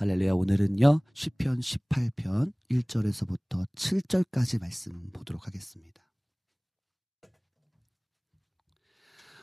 할렐루야 오늘은요 시편 18편 1절에서부터 7절까지 말씀 보도록 하겠습니다.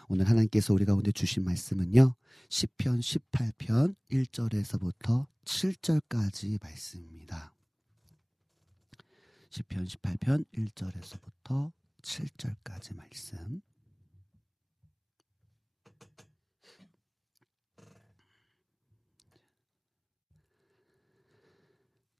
오늘 하나님께서 우리 가운데 주신 말씀은요 시편 18편 1절에서부터 7절까지 말씀입니다. 시편 18편 1절에서부터 7절까지 말씀.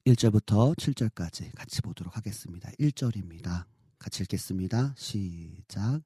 1절부터 7절까지 같이 보도록 하겠습니다. 1절입니다. 같이 읽겠습니다. 시작.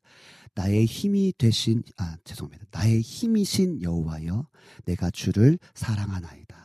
나의 힘이 되신 아 죄송합니다. 나의 힘이신 여호와여 내가 주를 사랑하나이다.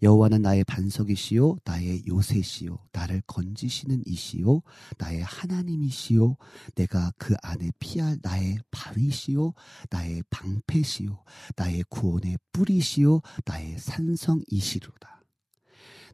여호와는 나의 반석이시요 나의 요새시요 나를 건지시는 이시요 나의 하나님이시요 내가 그 안에 피할 나의 바위시요 나의 방패시요 나의 구원의 뿌리시요 나의 산성이시로다.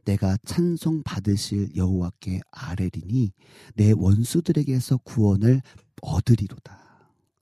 내가 찬송 받으실 여호와께 아뢰리니 내 원수들에게서 구원을 얻으리로다.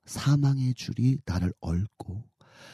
사망의 줄이 나를 얽고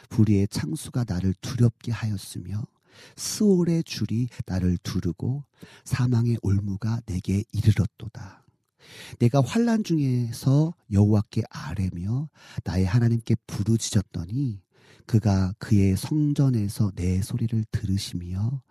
불의의 창수가 나를 두렵게 하였으며 스올의 줄이 나를 두르고 사망의 올무가 내게 이르렀도다. 내가 환란 중에서 여호와께 아뢰며 나의 하나님께 부르짖었더니 그가 그의 성전에서 내 소리를 들으시며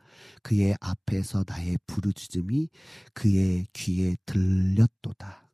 그의 앞에서 나의 부르짖음이 그의 귀에 들렸도다.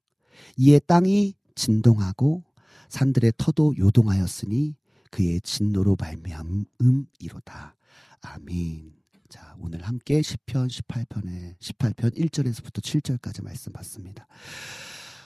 이에 땅이 진동하고 산들의 터도 요동하였으니 그의 진노로 말미암음이로다. 아멘. 자, 오늘 함께 10편 18편에 18편 1절에서부터 7절까지 말씀 봤습니다.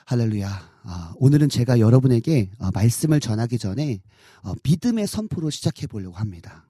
할렐루야. 아, 오늘은 제가 여러분에게 어, 말씀을 전하기 전에 어, 믿음의 선포로 시작해 보려고 합니다.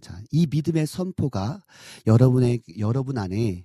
자, 이 믿음의 선포가 여러분의 여러분 안에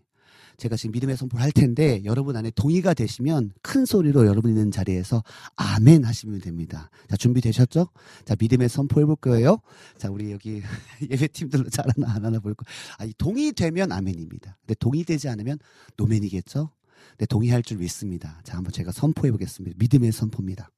제가 지금 믿음의 선포를 할 텐데 여러분 안에 동의가 되시면 큰 소리로 여러분 있는 자리에서 아멘 하시면 됩니다. 자, 준비되셨죠? 자, 믿음의 선포 해볼 거예요. 자, 우리 여기 예배팀들로 잘하나 안 하나 볼 거. 아, 동의되면 아멘입니다. 근데 동의되지 않으면 노멘이겠죠? 네, 동의할 줄 믿습니다. 자, 한번 제가 선포해 보겠습니다. 믿음의 선포입니다.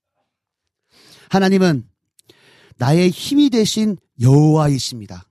하나님은 나의 힘이 되신 여호와이십니다.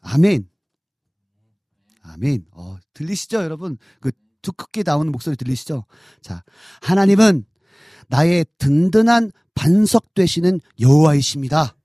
아멘. 아멘. 어, 들리시죠, 여러분? 그 두껍게 나오는 목소리 들리시죠? 자, 하나님은 나의 든든한 반석 되시는 여호와이십니다.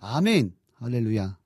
아멘. 할렐루야.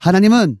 하나님은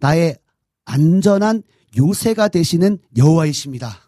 나의 안전한 요새가 되시는 여호와이십니다.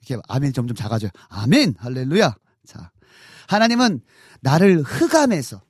이렇게 아멘 점점 작아져요. 아멘. 할렐루야. 자, 하나님은 나를 흑암에서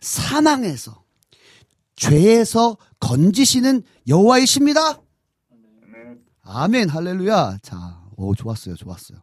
사망에서 죄에서 건지시는 여호와이십니다. 아멘. 할렐루야. 자, 오 좋았어요. 좋았어요.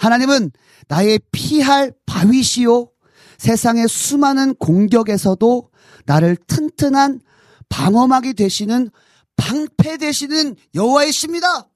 하나님은 나의 피할 바위시요 세상의 수많은 공격에서도 나를 튼튼한 방어막이 되시는 방패 되시는 여호와이십니다.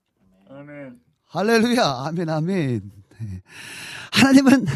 아멘. 할렐루야. 아멘, 아멘. 네. 하나님은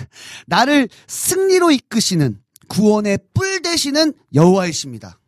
나를 승리로 이끄시는 구원의 뿔 되시는 여호와이십니다.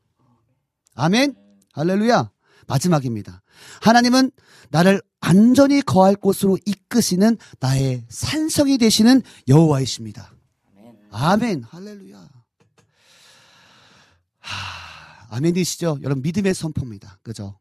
아멘. 할렐루야. 마지막입니다. 하나님은 나를 안전히 거할 곳으로 이끄시는 나의 산성이 되시는 여호와이십니다. 아멘. 할렐루야. 하, 아멘이시죠? 여러분 믿음의 선포입니다. 그죠?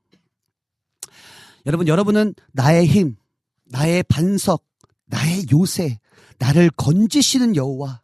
여러분 여러분은 나의 힘, 나의 반석, 나의 요새, 나를 건지시는 여호와,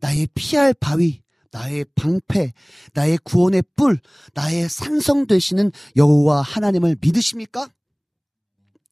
나의 피할 바위, 나의 방패, 나의 구원의 뿔, 나의 산성 되시는 여호와 하나님을 믿으십니까?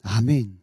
아멘.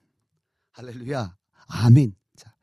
할렐루야. 아멘. 자,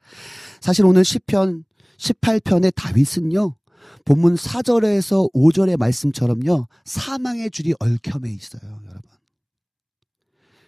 사실 오늘 10편 18편의 다윗은요. 본문 4절에서 5절의 말씀처럼요. 사망의 줄이 얽혀매 있어요, 여러분.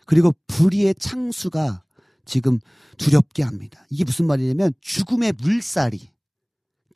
그리고 불의의 창수가 지금 두렵게 합니다. 이게 무슨 말이냐면 죽음의 물살이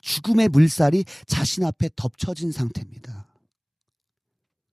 죽음의 물살이 자신 앞에 덮쳐진 상태입니다.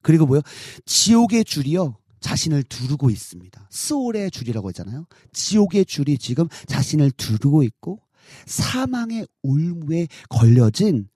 그리고 뭐요? 지옥의 줄이요. 자신을 두르고 있습니다. 스올의 줄이라고 했잖아요. 지옥의 줄이 지금 자신을 두르고 있고 사망의 올무에 걸려진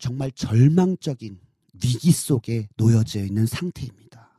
정말 절망적인 위기 속에 놓여져 있는 상태입니다.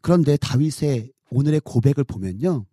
그런데 다윗의 오늘의 고백을 보면요.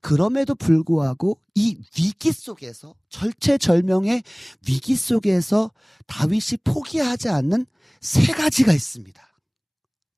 그럼에도 불구하고 이 위기 속에서 절체절명의 위기 속에서 다윗이 포기하지 않는 세 가지가 있습니다.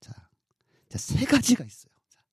자, 세 가지가 있어요.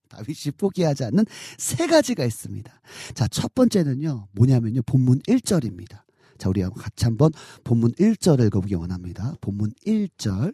다윗이 포기하지 않는 세 가지가 있습니다. 자, 첫 번째는요, 뭐냐면요, 본문 1절입니다. 자, 우리 같이 한번 본문 1절 읽어보기 원합니다. 본문 1절.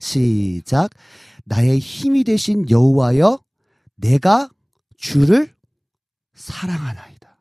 시작. 나의 힘이 되신 여호와여, 내가 주를 사랑하나이다.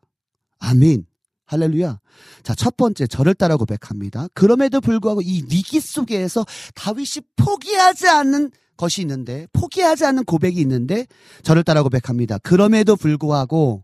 아멘. 할렐루야. 자, 첫 번째, 저를 따라 고백합니다. 그럼에도 불구하고 이 위기 속에서 다윗이 포기하지 않는 것이 있는데, 포기하지 않는 고백이 있는데, 저를 따라 고백합니다. 그럼에도 불구하고,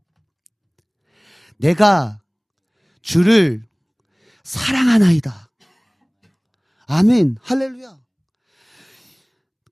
내가 주를 사랑하나이다. 아멘. 할렐루야.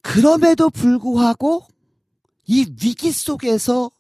그럼에도 불구하고, 이 위기 속에서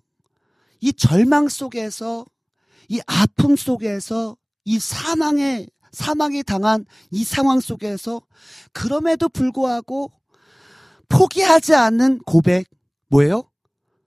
이 절망 속에서 이 아픔 속에서 이 사망에 사망에 당한 이 상황 속에서 그럼에도 불구하고 포기하지 않는 고백 뭐예요?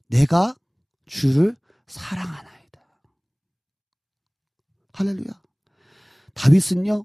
내가 주를 사랑하나이다. 할렐루야. 다윗은요.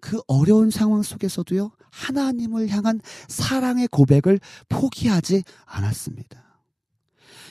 그 어려운 상황 속에서도요. 하나님을 향한 사랑의 고백을 포기하지 않았습니다.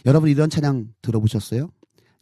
여러분 이런 찬양 들어보셨어요?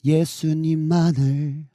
예수님만을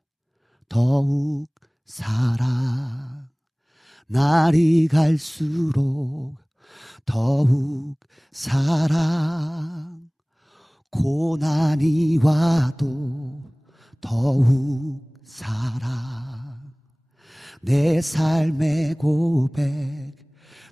더욱 사랑 날이 갈수록 더욱 사랑 고난이 와도 더욱 살아 내 삶의 고백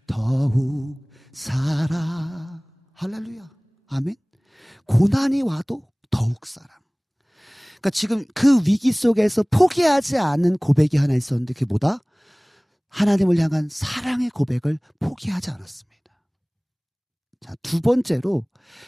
더욱 살아 할렐루야. 아멘 고난이 와도 더욱 살아 그러니까 지금 그 위기 속에서 포기하지 않은 고백이 하나 있었는데 그게 뭐다? 하나님을 향한 사랑의 고백을 포기하지 않았습니다. 자, 두 번째로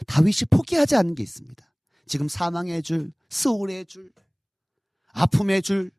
다윗이 포기하지 않은 게 있습니다. 지금 사망의 줄, 스올의 줄, 아픔의 줄,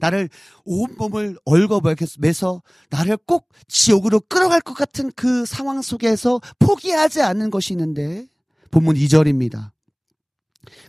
나를 온몸을 얼거매서 나를 꼭 지옥으로 끌어갈 것 같은 그 상황 속에서 포기하지 않는 것이 있는데 본문 2절입니다.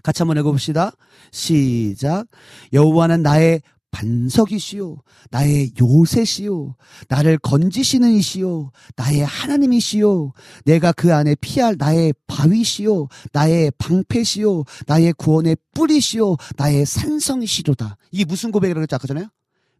같이 한번 읽어봅시다. 시작. 여호와는 나의 반석이시요 나의 요새시요 나를 건지시는 이시요 나의 하나님이시요 내가 그 안에 피할 나의 바위시요 나의 방패시요 나의 구원의 뿌리시요 나의 산성이시로다. 이게 무슨 고백이라고 했죠? 아까 전에요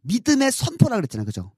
믿음의 선포라 그랬잖아요. 그죠?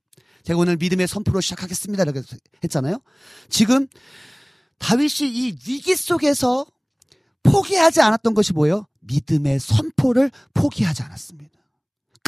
제가 오늘 믿음의 선포로 시작하겠습니다. 이렇게 했잖아요. 지금 다윗이 이 위기 속에서 포기하지 않았던 것이 뭐예요 믿음의 선포를 포기하지 않았습니다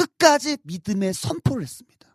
끝까지 믿음의 선포를 했습니다.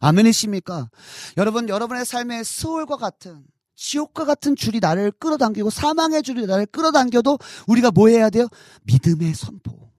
아멘이십니까? 여러분, 여러분의 삶의 스월과 같은 지옥과 같은 줄이 나를 끌어당기고 사망의 줄이 나를 끌어당겨도 우리가 뭐 해야 돼요? 믿음의 선포.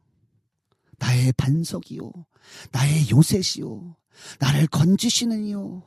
나의 반석이요. 나의 요새시요. 나를 건지시는 이요.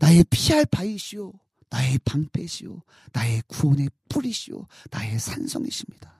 나의 피할 바위시요. 나의 방패시요. 나의 구원의 뿌리시요. 나의 산성이십니다.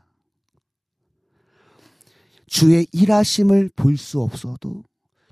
주의 일하심을 볼 수 없어도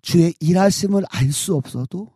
주의 일하심을 알 수 없어도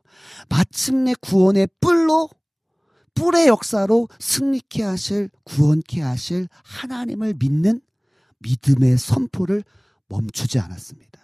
마침내 구원의 뿔로 뿔의 역사로 승리케 하실 구원케 하실 하나님을 믿는 믿음의 선포를 멈추지 않았습니다.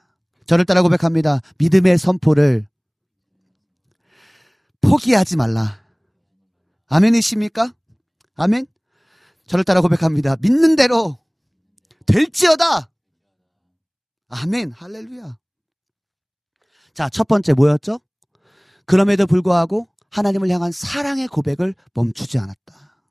저를 따라 고백합니다. 믿음의 선포를 포기하지 말라. 아멘이십니까? 아멘? 저를 따라 고백합니다. 믿는 대로 될지어다. 아멘. 할렐루야. 자, 첫 번째 뭐였죠? 그럼에도 불구하고 하나님을 향한 사랑의 고백을 멈추지 않았다.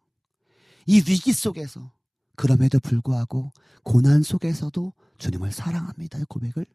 이 위기 속에서 그럼에도 불구하고 고난 속에서도 주님을 사랑합니다. 이 고백을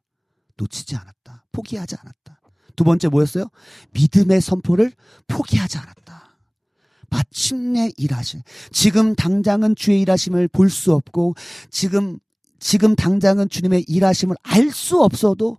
놓치지 않았다. 포기하지 않았다. 두 번째 뭐였어요? 믿음의 선포를 포기하지 않았다. 마침내 일하실. 지금 당장은 주의 일하심을 볼 수 없고 지금 지금 당장은 주님의 일하심을 알 수 없어도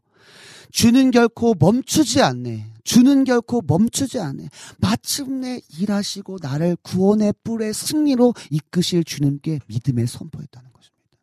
주는 결코 멈추지 않네. 주는 결코 멈추지 않네. 마침내 일하시고 나를 구원의 뿔의 승리로 이끄실 주님께 믿음의 선포했다는 것입니다.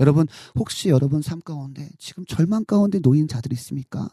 여러분, 혹시 여러분 삶 가운데 지금 절망 가운데 놓인 자들이 있습니까?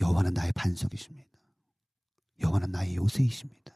여호와는 나의 반석이십니다. 여호와는 나의 요새이십니다.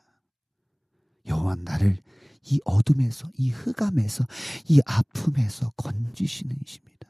여호와는 나를 이 어둠에서, 이 흑암에서, 이 아픔에서 건지시는 이십니다.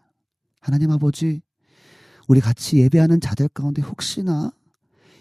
하나님 아버지, 우리 같이 예배하는 자들 가운데 혹시나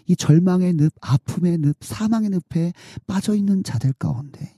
이 절망의 늪, 아픔의 늪, 사망의 늪에 빠져 있는 자들 가운데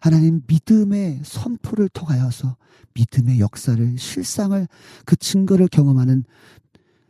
하나님 믿음의 선포를 통하여서 믿음의 역사를 실상을 그 증거를 경험하는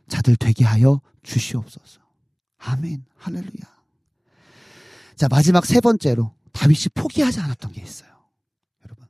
자들 되게 하여 주시옵소서. 아멘. 할렐루야. 자, 마지막 세 번째로 다윗이 포기하지 않았던 게 있어요. 여러분.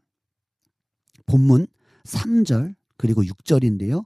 본문 3절 그리고 6절인데요.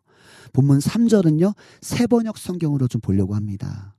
본문 3절은요. 세번역 성경으로 좀 보려고 합니다.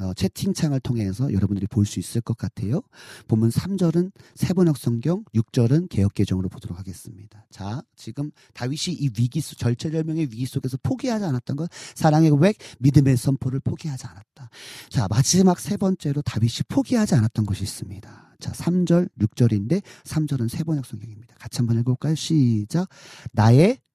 어, 채팅창을 통해서 여러분들이 볼 수 있을 것 같아요. 본문 3절은 세번역 성경, 6절은 개혁 개정으로 보도록 하겠습니다. 자, 지금 다윗이 이 위기 속, 절체절명의 위기 속에서 포기하지 않았던 것, 사랑의 고백, 믿음의 선포를 포기하지 않았다. 자, 마지막 세 번째로 다윗이 포기하지 않았던 것이 있습니다. 자, 3절, 6절인데 3절은 세번역 성경입니다. 같이 한번 읽어볼까요? 시작. 나의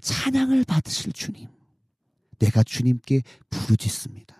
찬양을 받으실 주님. 내가 주님께 부르짖습니다.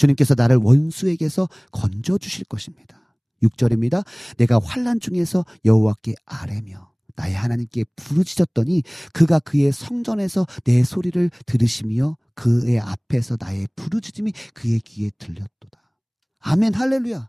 주님께서 나를 원수에게서 건져 주실 것입니다. 6절입니다. 내가 환란 중에서 여호와께 아뢰며 나의 하나님께 부르짖었더니 그가 그의 성전에서 내 소리를 들으시며 그의 앞에서 나의 부르짖음이 그의 귀에 들렸도다. 아멘 할렐루야.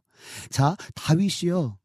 자, 다윗이요.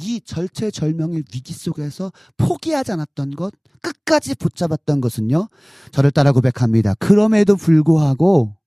이 절체절명의 위기 속에서 포기하지 않았던 것, 끝까지 붙잡았던 것은요. 저를 따라 고백합니다. 그럼에도 불구하고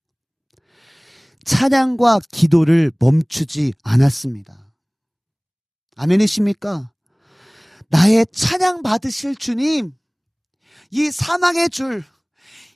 찬양과 기도를 멈추지 않았습니다. 아멘이십니까? 나의 찬양 받으실 주님, 이 사망의 줄,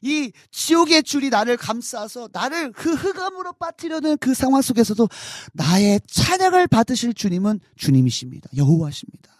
이 지옥의 줄이 나를 감싸서 나를 그 흑암으로 빠뜨려는 그 상황 속에서도 나의 찬양을 받으실 주님은 주님이십니다. 여호와십니다.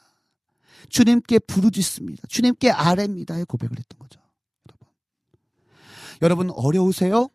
주님께 부르짖습니다. 주님께 아뢰입니다의 고백을 했던 거죠. 여러분. 어려우세요?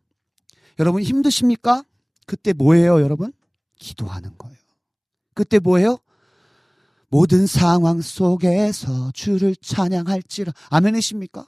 여러분 힘드십니까? 그때 뭐예요, 여러분? 기도하는 거예요. 그때 뭐예요? 모든 상황 속에서 주를 찬양할지라. 아멘이십니까?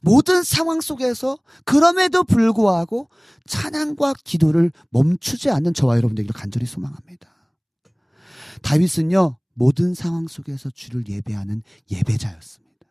모든 상황 속에서 그럼에도 불구하고 찬양과 기도를 멈추지 않는 저와 여러분들에게 간절히 소망합니다. 다윗은요, 모든 상황 속에서 주를 예배하는 예배자였습니다.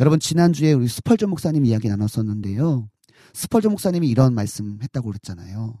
여러분, 지난주에 우리 스펄전 목사님 이야기 나눴었는데요. 스펄전 목사님이 이런 말씀 했다고 그랬잖아요.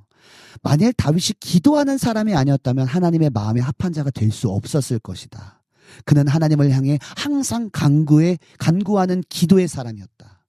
만일 다윗이 기도하는 사람이 아니었다면 하나님의 마음에 합한 자가 될 수 없었을 것이다. 그는 하나님을 향해 항상 간구에 간구하는 기도의 사람이었다.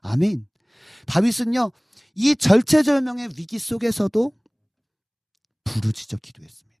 아멘. 다윗은요, 이 절체절명의 위기 속에서도 부르짖어 기도했습니다.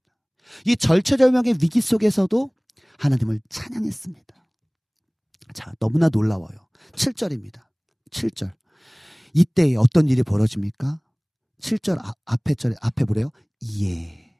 이 절체절명의 위기 속에서도 하나님을 찬양했습니다. 자, 너무나 놀라워요. 7절입니다. 7절. 이때에 어떤 일이 벌어집니까? 7절 아, 앞에 절에 앞에 보래요. 예.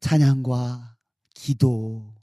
찬양과 기도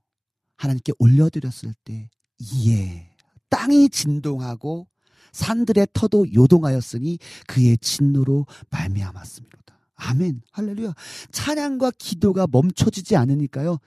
하나님께 올려드렸을 때 예. 땅이 진동하고 산들의 터도 요동하였으니 그의 진노로 말미암았습니다. 아멘. 할렐루야. 찬양과 기도가 멈춰지지 않으니까요.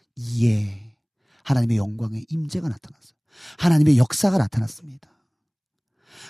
예. 하나님의 영광의 임재가 나타났어요. 하나님의 역사가 나타났습니다.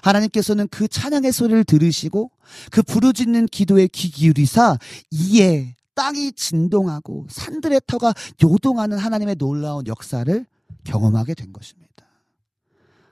하나님께서는 그 찬양의 소리를 들으시고 그 부르짖는 기도에 귀 기울이사 이에 땅이 진동하고 산들의 터가 요동하는 하나님의 놀라운 역사를 경험하게 된 것입니다.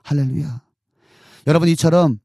할렐루야. 여러분 이처럼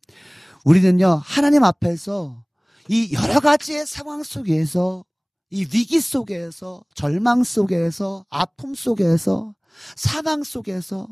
우리는요 하나님 앞에서 이 여러 가지의 상황 속에서 이 위기 속에서 절망 속에서 아픔 속에서 사망 속에서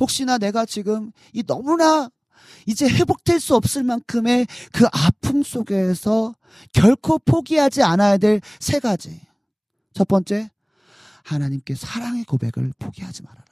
혹시나 내가 지금 이 너무나 이제 회복될 수 없을 만큼의 그 아픔 속에서 결코 포기하지 않아야 될 세 가지. 첫 번째, 하나님께 사랑의 고백을 포기하지 말아라.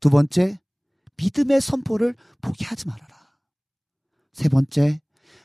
두 번째, 믿음의 선포를 포기하지 말아라. 세 번째,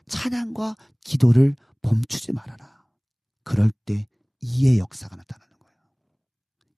찬양과 기도를 멈추지 말아라. 그럴 때 이의 역사가 나타나는 거예요.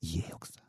이의 역사.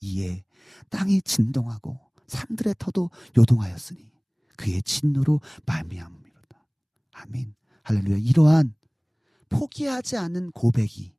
이에 땅이 진동하고 산들의 터도 요동하였으니 그의 진노로 말미암습니다. 아멘. 할렐루야. 이러한 포기하지 않은 고백이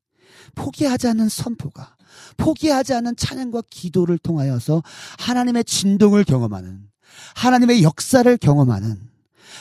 포기하지 않은 선포가 포기하지 않은 찬양과 기도를 통하여서 하나님의 진동을 경험하는 하나님의 역사를 경험하는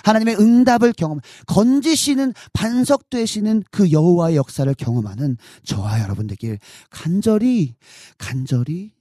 하나님의 응답을 경험 건지시는 반석 되시는 그 여호와의 역사를 경험하는 저와 여러분들께 간절히 간절히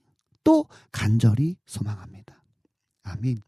또 간절히 소망합니다. 아멘.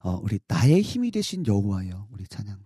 어, 우리 나의 힘이 되신 여호와여 우리 찬양.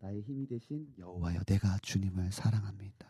나의 힘이 되신 여호와여 내가 주님을 사랑합니다.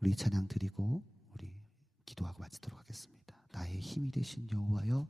우리 찬양 드리고 우리 기도하고 마치도록 하겠습니다. 나의 힘이 되신 여호와여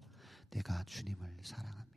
내가 주님을 사랑합니다.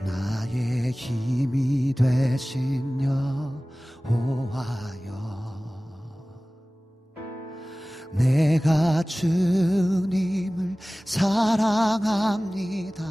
나의 힘이 되신 여호와여. 내가 주님을 사랑합니다.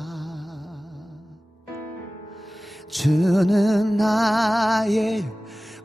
주는 나의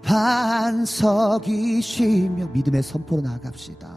반석이시며 믿음의 선포로 나갑시다.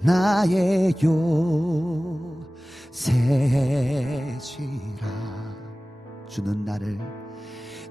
나의 요새지라 주는 나를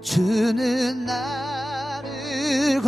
주는 나를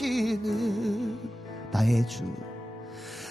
건지시는 나의 주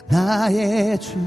나의 주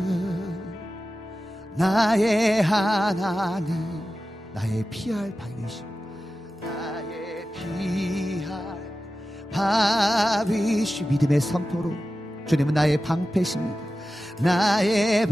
나의 하나님 나의 피할 바위시 나의 피할 바위시 믿음의 선포로 주님은 나의 방패십니다. 나의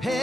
방패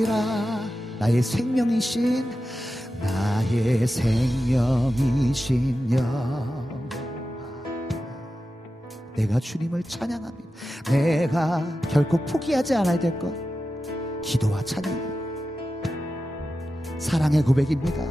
시라 나의 생명이신 나의 생명이신 여 내가 주님을 찬양합니다. 내가 결코 포기하지 않아야 될 것. 기도와 찬양. 사랑의 고백입니다.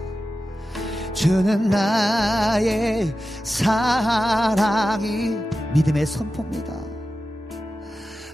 주는 나의 사랑이 믿음의 선포입니다.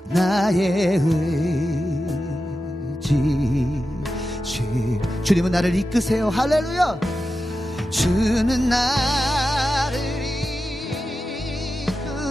나의 의 지. 주님은 나를 이끄세요. 할렐루야. 주는 나를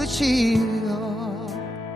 이끄시어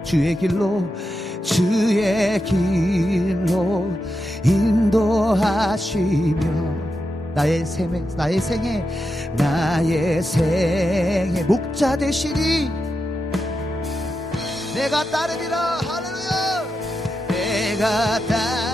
주의 길로 주의 길로 인도하시며 나의 생에 나의 생에 나의 생에 목자 되시니 내가 따르리라 할렐루야 내가 따르리라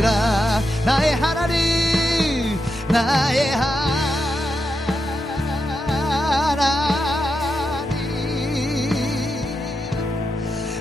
나의 하나님 나의 하나님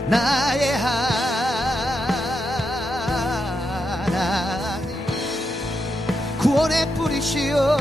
나의 하나님. 구원의 뿌리시여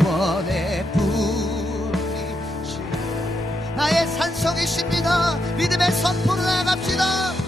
구원의 뿌리시여 나의 산성이십니다. 믿음의 선포로 나갑시다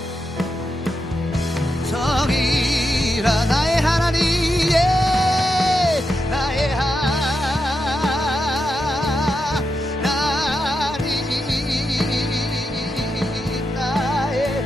성이라 나의 하나님 예 나의 하나님 나의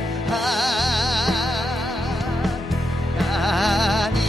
하나님.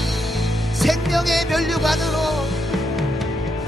생명의 면류관으로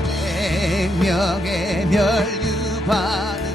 생명의 면류관으로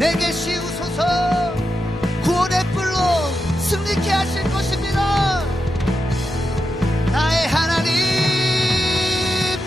내게 씌우소서 하나님,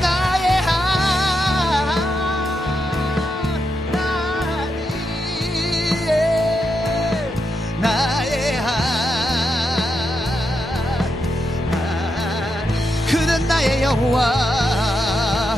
나의 하나님, 예. 나의 하나님, 그는 나의 여호와,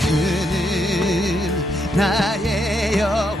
그는 나의 여호와.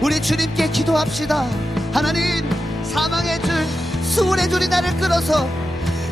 우리 주님께 기도합시다. 하나님, 사망의 줄, 수월의 줄이 나를 끌어서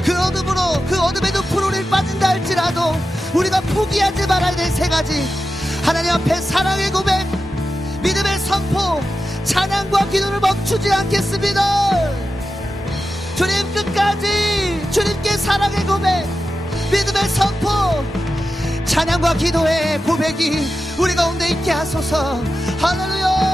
그 어둠으로, 그 어둠의 우리 빠진다 할지라도 우리가 포기하지 말아야 될 세 가지. 하나님 앞에 사랑의 고백, 믿음의 선포, 찬양과 기도를 멈추지 않겠습니다. 주님 끝까지 주님께 사랑의 고백, 믿음의 선포, 찬양과 기도의 고백이 우리 가운데 있게 하소서. 할렐루야.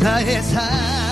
나의 산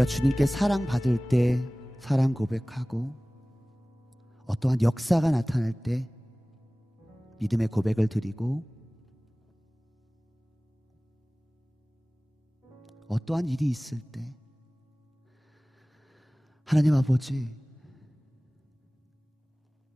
우리가 주님께 사랑받을 때 사랑 고백하고 어떠한 역사가 나타날 때 믿음의 고백을 드리고 어떠한 일이 있을 때 하나님 아버지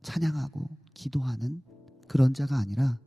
찬양하고 기도하는 그런 자가 아니라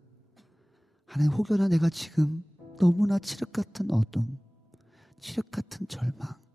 하나님 혹여나 내가 지금 너무나 칠흑 같은 어둠, 칠흑 같은 절망,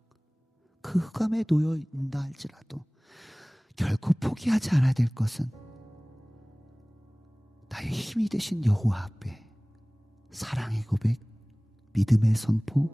그 흑암에 놓여 있다 할지라도 결코 포기하지 않아야 될 것은 나의 힘이 되신 여호와 앞에 사랑의 고백, 믿음의 선포,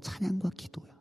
찬양과 기도야.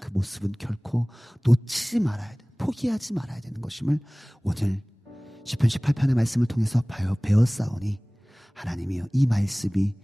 그 모습은 결코 놓치지 말아야 돼. 포기하지 말아야 되는 것임을 오늘 10편 18편의 말씀을 통해서 배웠사오니 하나님이여 이 말씀이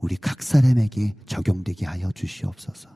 우리 각 사람에게 적용되게 하여 주시옵소서.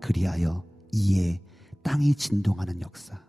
그리하여 이에 땅이 진동하는 역사,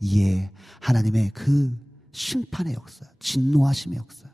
이에 하나님의 그 심판의 역사, 진노하심의 역사,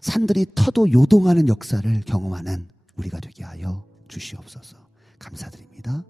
산들이 터도 요동하는 역사를 경험하는 우리가 되게 하여 주시옵소서. 감사드립니다.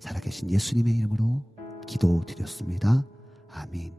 살아계신 예수님의 이름으로 기도드렸습니다. 아멘.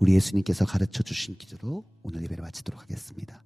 우리 예수님께서 가르쳐 주신 기도로 오늘 예배를 마치도록 하겠습니다.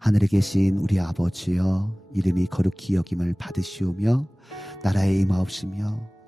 하늘에 계신 우리 아버지여 이름이 거룩히 여김을 받으시오며 나라의 임하옵시며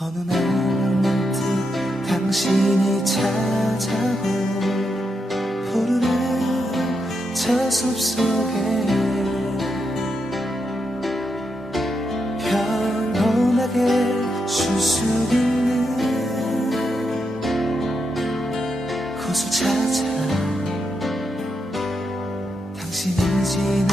어느 날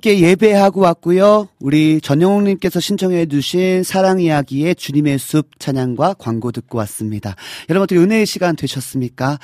함께 예배하고 왔고요. 우리 전영웅님께서 신청해 주신 사랑 이야기의 주님의 숲 찬양과 광고 듣고 왔습니다. 여러분 어떻게 은혜의 시간 되셨습니까?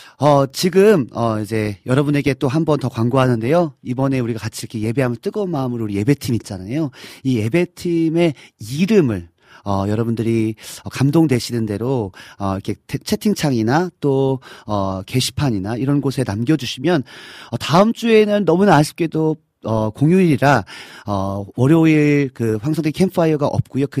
어, 지금, 어, 이제 여러분에게 또 한 번 더 광고하는데요. 이번에 우리가 같이 이렇게 예배하면 뜨거운 마음으로 우리 예배팀 있잖아요. 이 예배팀의 이름을 어, 여러분들이 어, 감동되시는 대로, 어, 이렇게 태- 채팅창이나 또, 어, 게시판이나 이런 곳에 남겨주시면, 어, 다음 주에는 너무나 아쉽게도 어, 공휴일이라, 어, 월요일 그 황성대 캠프파이어가 없고요. 그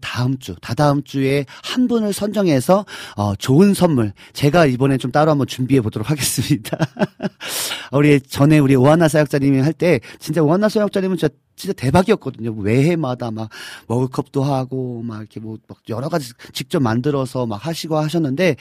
다음 주, 다다음 주에 한 분을 선정해서, 어, 좋은 선물. 제가 이번에 좀 따로 한번 준비해 보도록 하겠습니다. 우리 전에 우리 오한나 사역자님이 할 때, 진짜 오한나 사역자님은 진짜 진짜 대박이었거든요. 매해마다 막 머그컵도 하고 막 이렇게 뭐 막 여러 가지 직접 만들어서 막 하시고 하셨는데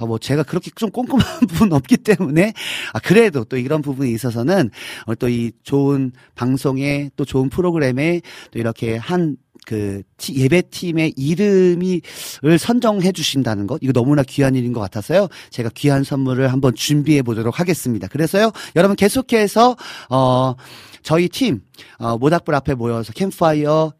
아 뭐 제가 그렇게 좀 꼼꼼한 부분 없기 때문에 아 그래도 또 이런 부분이 있어서는 어, 또 이 좋은 방송에 또 좋은 프로그램에 또 이렇게 한 그 예배팀의 이름이 을 선정해 주신다는 것 이거 너무나 귀한 일인 것 같아서요 제가 귀한 선물을 한번 준비해 보도록 하겠습니다 그래서요 여러분 계속해서 어 저희 팀 어, 모닥불 앞에 모여서 캠파이어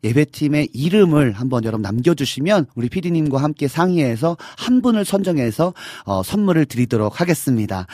예배팀의 이름을 한번 여러분 남겨주시면 우리 피디님과 함께 상의해서 한 분을 선정해서 어, 선물을 드리도록 하겠습니다.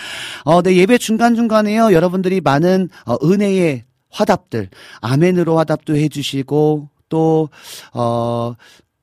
어, 네, 예배 중간중간에요. 여러분들이 많은 어, 은혜의 화답들, 아멘으로 화답도 해주시고, 또, 어,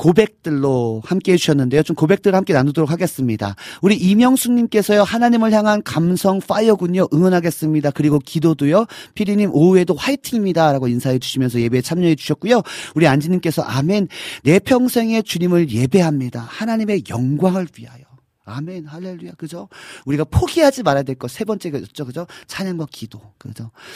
고백들로 함께 해주셨는데요. 좀 고백들을 함께 나누도록 하겠습니다. 우리 이명숙님께서요, 하나님을 향한 감성 파이어군요. 응원하겠습니다. 그리고 기도도요. 피디님 오후에도 화이팅입니다. 라고 인사해 주시면서 예배에 참여해 주셨고요. 우리 안지님께서 아멘. 내 평생에 주님을 예배합니다. 하나님의 영광을 위하여. 아멘, 할렐루야, 그죠? 우리가 포기하지 말아야 될 것 세 번째죠, 그죠? 찬양과 기도, 그죠?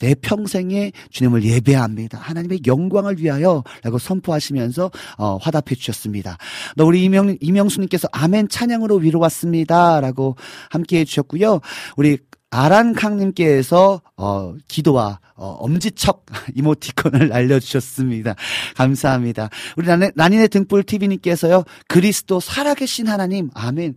내 평생에 주님을 예배합니다. 하나님의 영광을 위하여 라고 선포하시면서, 어, 화답해 주셨습니다. 너 우리 이명, 이명수님께서 아멘 찬양으로 위로 왔습니다. 라고 함께 해 주셨고요. 우리 아란캉님께서 어, 기도와 어, 엄지척 이모티콘을 알려주셨습니다. 감사합니다. 우리 난인의 등불 TV님께서요. 그리스도 살아계신 하나님 아멘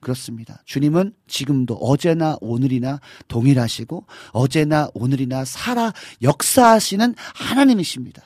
그렇습니다. 주님은 지금도 어제나 오늘이나 동일하시고 어제나 오늘이나 살아 역사하시는 하나님이십니다.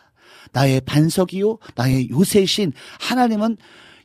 나의 반석이요 나의 요새신 하나님은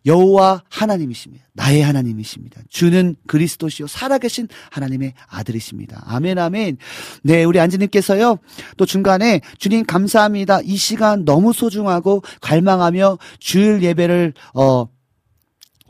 여호와 하나님이십니다. 나의 하나님이십니다. 주는 그리스도시요 살아계신 하나님의 아들이십니다. 아멘 아멘. 네, 우리 안지님께서요. 또 중간에 주님 감사합니다. 이 시간 너무 소중하고 갈망하며 주일 예배를 어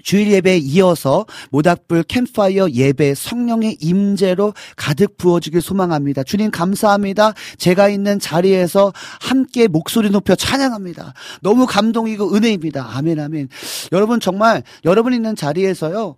주일 예배에 이어서 모닥불 캠파이어 예배 성령의 임재로 가득 부어주길 소망합니다. 주님 감사합니다. 제가 있는 자리에서 함께 목소리 높여 찬양합니다. 너무 감동이고 은혜입니다. 아멘 아멘. 여러분 정말 여러분 있는 자리에서요.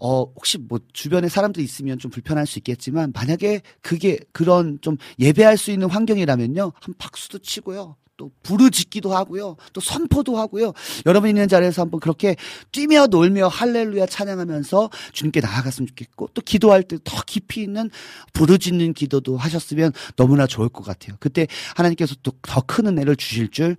어, 혹시 뭐 주변에 사람들이 있으면 좀 불편할 수 있겠지만 만약에 그게 그런 좀 예배할 수 있는 환경이라면요. 한 박수도 치고요. 또 부르짖기도 하고요. 또 선포도 하고요. 여러분 있는 자리에서 한번 그렇게 뛰며 놀며 할렐루야 찬양하면서 주님께 나아갔으면 좋겠고 또 기도할 때 더 깊이 있는 부르짖는 기도도 하셨으면 너무나 좋을 것 같아요. 그때 하나님께서 또 더 큰 은혜를 주실 줄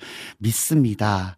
믿습니다.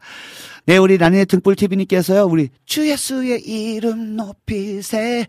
네, 우리 라니네 등불 TV님께서요, 우리 주 예수의 이름 높이세.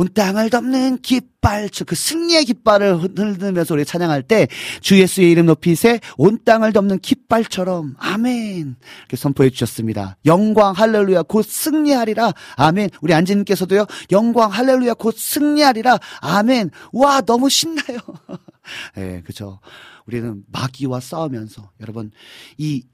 온 땅을 덮는 깃발, 그 승리의 깃발을 흔들면서 우리 찬양할 때 주 예수의 이름 높이세 온 땅을 덮는 깃발처럼 아멘 이렇게 선포해 주셨습니다. 영광 할렐루야 곧 승리하리라 아멘. 우리 안지님께서도요 영광 할렐루야 곧 승리하리라 아멘. 와 너무 신나요. 예, 네, 그죠. 우리는 마귀와 싸우면서 여러분 이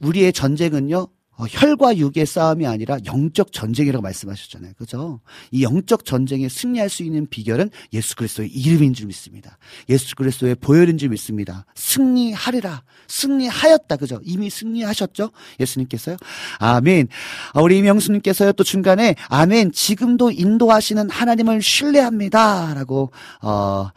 우리의 전쟁은요 어, 혈과 육의 싸움이 아니라 영적 전쟁이라고 말씀하셨잖아요. 그죠? 이 영적 전쟁에 승리할 수 있는 비결은 예수 그리스도의 이름인 줄 믿습니다. 예수 그리스도의 보혈인 줄 믿습니다. 승리하리라. 승리하였다. 그죠? 이미 승리하셨죠? 예수님께서요. 아멘. 어, 우리 이명수님께서요. 또 중간에 아멘. 지금도 인도하시는 하나님을 신뢰합니다. 라고, 어,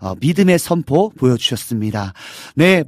어, 믿음의 선포 보여주셨습니다. 네,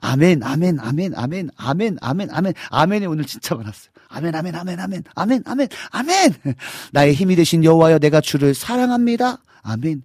아멘, 아멘, 아멘, 아멘, 아멘, 아멘, 아멘, 아멘이 오늘 진짜 많았어요. 아멘, 아멘, 아멘, 아멘, 아멘, 아멘, 아멘. 나의 힘이 되신 여호와여, 내가 주를 사랑합니다. 아멘.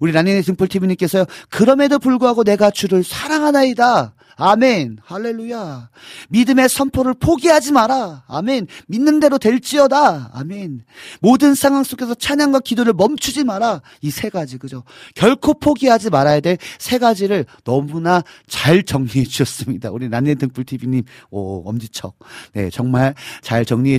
우리 라니네 등불 TV님께서요. 그럼에도 불구하고 내가 주를 사랑하나이다. 아멘. 할렐루야. 믿음의 선포를 포기하지 마라. 아멘. 믿는 대로 될지어다. 아멘. 모든 상황 속에서 찬양과 기도를 멈추지 마라. 이 세 가지, 그죠? 결코 포기하지 말아야 될 세 가지를 너무나 잘 정리해 주셨습니다. 우리 난네 등불TV님, 오, 엄지척. 네, 정말 잘 정리해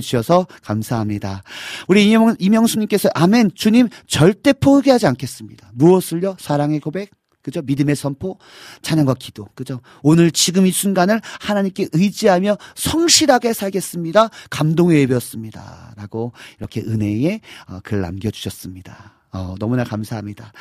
주셔서 감사합니다. 우리 이명, 이명수님께서, 아멘. 주님, 절대 포기하지 않겠습니다. 무엇을요? 사랑의 고백, 그죠? 믿음의 선포, 찬양과 기도. 그죠? 오늘 지금 이 순간을 하나님께 의지하며 성실하게 살겠습니다. 감동의 예배였습니다. 라고 이렇게 은혜의 어, 글 남겨주셨습니다. 어, 너무나 감사합니다.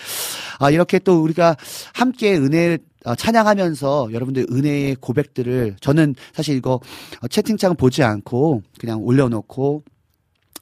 아, 이렇게 또 우리가 함께 은혜 어, 찬양하면서 여러분들 은혜의 고백들을 저는 사실 이거 어, 채팅창 보지 않고 그냥 올려놓고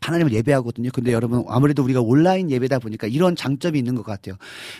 하나님을 예배하거든요. 근데 여러분 아무래도 우리가 온라인 예배다 보니까 이런 장점이 있는 것 같아요.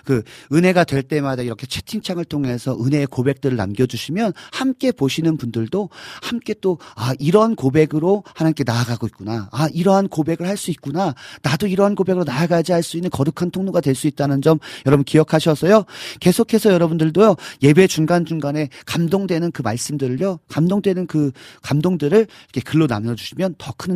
그 은혜가 될 때마다 이렇게 채팅창을 통해서 은혜의 고백들을 남겨주시면 함께 보시는 분들도 함께 또 아 이런 고백으로 하나님께 나아가고 있구나. 아 이러한 고백을 할 수 있구나. 나도 이러한 고백으로 나아가지 할 수 있는 거룩한 통로가 될 수 있다는 점 여러분 기억하셔서요. 계속해서 여러분들도요 예배 중간 중간에 감동되는 그 말씀들을요, 감동되는 그 감동들을 이렇게 글로 남겨주시면 더 큰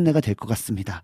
은혜가 될 것 같습니다.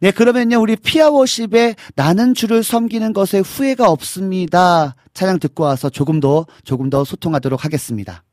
네, 그러면요, 우리 피아워십에 나는 주를 섬기는 것에 후회가 없습니다. 찬양 듣고 와서 조금 더, 조금 더 소통하도록 하겠습니다.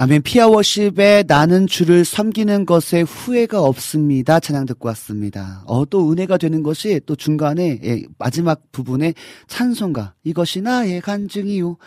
아멘. 피아워십에 나는 주를 섬기는 것에 후회가 없습니다. 찬양 듣고 왔습니다. 어, 또 은혜가 되는 것이 또 중간에, 예, 마지막 부분에 찬송가. 이것이 나의 간증이요.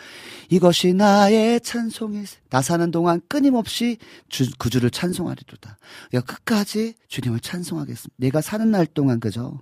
이것이 나의 찬송이. 나 사는 동안 끊임없이 주, 구주를 찬송하리로다. 내가 끝까지 주님을 찬송하겠습니다. 내가 사는 날 동안 그죠?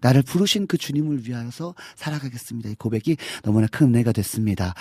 나를 부르신 그 주님을 위하여서 살아가겠습니다. 이 고백이 너무나 큰 은혜가 됐습니다.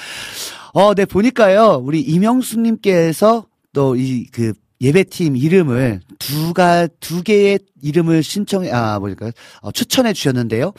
어, 네, 보니까요, 우리 이명수님께서 또 이 그 예배팀 이름을 두가, 두 개의 이름을 신청해, 아, 뭐랄까요, 어, 추천해 주셨는데요.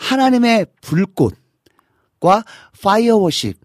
하나님의 불꽃과 Fire Worship.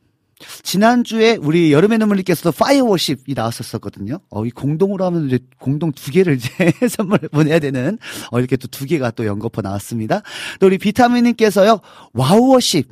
지난주에 우리 여름의 눈물님께서도 Fire Worship이 나왔었거든요. 어, 이 공동으로 하면 이제 공동 두 개를 이제 선물 보내야 되는, 어, 이렇게 또 두 개가 또 연거푸 나왔습니다. 또 우리 비타민님께서요, 와우 worship.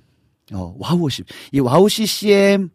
어, 와우 worship. 이 와우 CCM,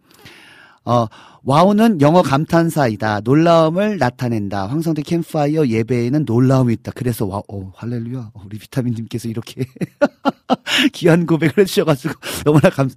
어, 와우는 영어 감탄사이다. 놀라움을 나타낸다. 황성대 캠파이어 예배에는 놀라움이 있다. 그래서 와우, 어, 할렐루야. 어, 우리 비타민님께서 이렇게 귀한 고백을 해주셔가지고 너무나 감사,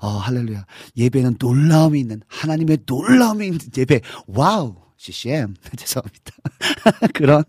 어, 할렐루야. 예배는 놀라움이 있는, 하나님의 놀라움이 있는 예배. 와우. CCM. 죄송합니다. 그런,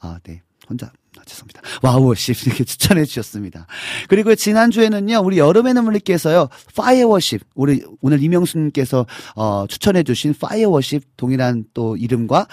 아, 네. 혼자 죄송합니다. 와우 worship 이렇게 추천해 주셨습니다. 그리고 지난주에는요, 우리 여름의 눈물님께서요, fire worship, 우리 오늘 이명수님께서 어, 추천해 주신 fire worship 동일한 또 이름과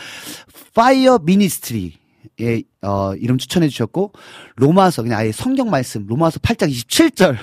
fire ministry의 어, 이름 추천해 주셨고 로마서 그냥 아예 성경 말씀 로마서 8장 27절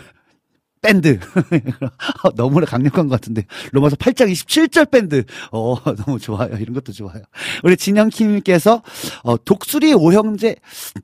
밴드. 어, 너무나 강력한 것 같은데. 로마서 8장 27절 밴드. 어, 너무 좋아요. 이런 것도 좋아요. 우리 진영킴님께서, 어, 독수리 오형제,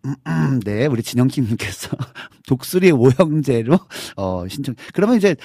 음, 음, 네, 우리 진영킴님께서 독수리 오형제로, 어, 신청. 그러면 이제,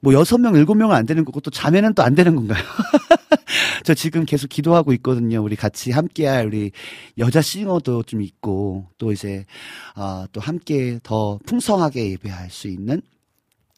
뭐, 여섯 명, 일곱 명은 안 되는 거고, 또 자매는 또 안 되는 건가요? 저 지금 계속 기도하고 있거든요. 우리 같이 함께할 우리 여자 싱어도 좀 있고, 또 이제, 아, 또 함께 더 풍성하게 예배할 수 있는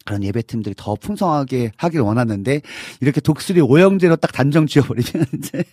그런 예배팀들이 더 풍성하게 하길 원하는데 이렇게 독수리 오형제로 딱 단정 지어버리면 이제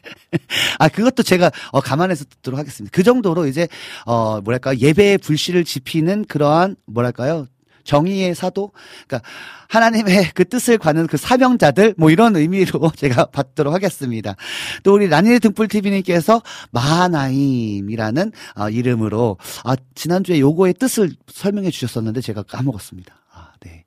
아 그것도 제가 어 감안해서 듣도록 하겠습니다. 그 정도로 이제 어 뭐랄까 예배의 불씨를 지피는 그러한 뭐랄까요 정의의 사도 그러니까 하나님의 그 뜻을 가는 그 사명자들 뭐 이런 의미로 제가 받도록 하겠습니다. 또 우리 라니네 등불 TV님께서 마하나임이라는 어, 이름으로 아 지난주에 요거의 뜻을 설명해 주셨었는데 제가 까먹었습니다. 네,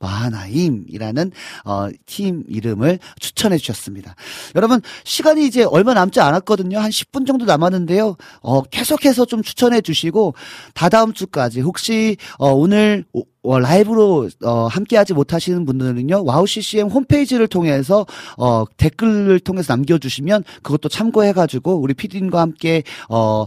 마하나임이라는 어, 팀 이름을 추천해 주셨습니다. 여러분 시간이 이제 얼마 남지 않았거든요. 한 10분 정도 남았는데요. 어, 계속해서 좀 추천해 주시고 다다음 주까지 혹시 어, 오늘 어, 라이브로 어, 함께하지 못하시는 분들은요 와우 CCM 홈페이지를 통해서 어, 댓글을 통해서 남겨주시면 그것도 참고해가지고 우리 피디님과 함께 어,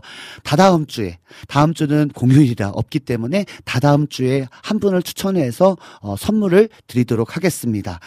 다다음 주에 다음 주는 공휴일이라 없기 때문에 다다음 주에 한 분을 추천해서 어, 선물을 드리도록 하겠습니다.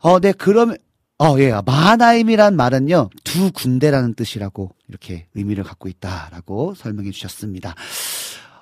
어, 네 그럼 어, 예. 마하나임이란 말은요, 두 군데라는 뜻이라고 이렇게 의미를 갖고 있다라고 설명해 주셨습니다.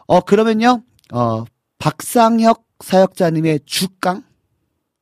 어, 그러면요, 어, 박상혁 사역자님의 주강?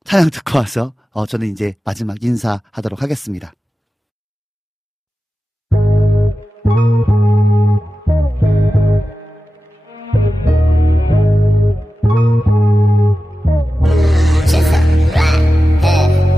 찬양 듣고 와서 어, 저는 이제 마지막 인사하도록 하겠습니다.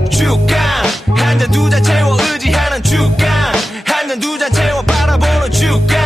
주강! 한잔 두잔 채워 의지하는 주강! 한잔 두잔 채워 바라보는 주강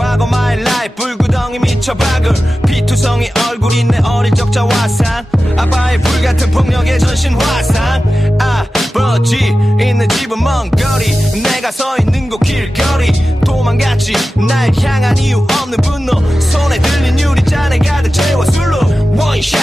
박어 my life. 불구덩이 미쳐 박을. 피투성이 얼굴이 내 어릴 적 자화상 아빠의 불같은 폭력의 전신 화상 아버지 있는 집은 먼 거리. 내가 서 있는 곳 길거리. 도망갔지. 날 향한 이유 없는 분노. 손에 들린 유리잔에 가득 채워 술로. one shot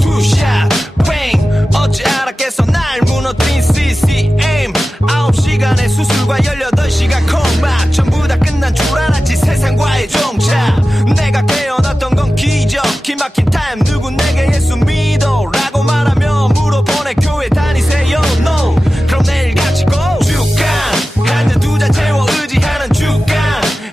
two shot bang 어찌 알았겠어? 날 무너뜨린 CCM 아홉 시간의 수술과 18시간 콩밥 종착. 내가 깨어났던 건 기적. 기막힌 타임 누구 내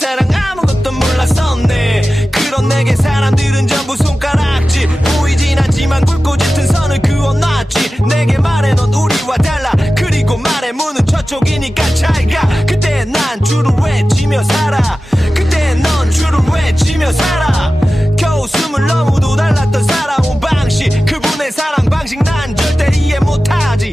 사랑 아무것도 몰랐었네. 그런 내게 사람들은 전부 손가락질. 보이진 않지만 굵고 짙은 선을 그어놨지. 내게 말해 넌 우리와 달라. 그리고 말해 문은 저쪽이니까 잘가. 그때 난 줄을 외치며 살아. 그때 넌 줄을 외치며 살아. 겨우 숨을 너무도 달랐던 살아온 방식. 그분의 사랑 방식 난 절대 이해 못하지.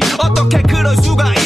어떻게 그럴 수가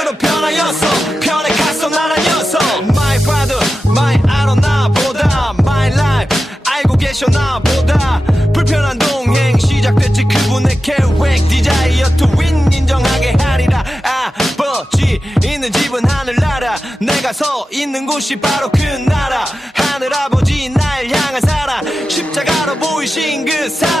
계획 디자이어 to 인정하게 하리라. 아버지 있는 집은 하늘나라. 내가 서 있는 곳이 바로 그 나라. 하늘아버지 날 향한 사랑. 십자가로 보이신 그 사랑.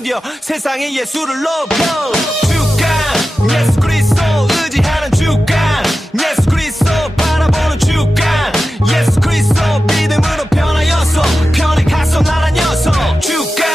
견뎌 세상의 예수를 높여. 주간 예수 그리스도 의지하는 주간 예수 그리스도 바라보는 주간 예수 그리스도 믿음으로 변하였어 편에 가서 나란 녀석 주간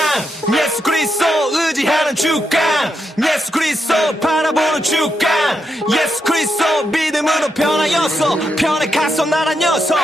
예수 그리스도 의지하는 주간 예수 그리스도 바라보는 주간 예수 그리스도 믿음으로 변하였어 편에 가서 나란 녀석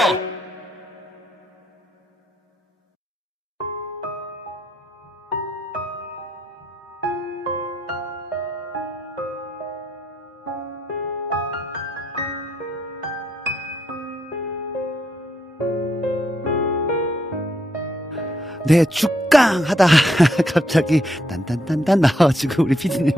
네, 죽강 하다 갑자기 딴딴딴딴 나와가지고 우리 피디님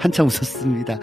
한참 웃었습니다.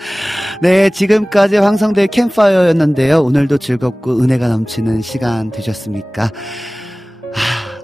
네, 지금까지 황성대 캠파이어였는데요. 오늘도 즐겁고 은혜가 넘치는 시간 되셨습니까? 아,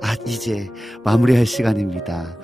아, 이제 마무리할 시간입니다.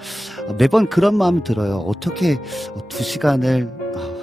어, 매번 그런 마음 들어요. 어떻게 어, 두 시간을 어,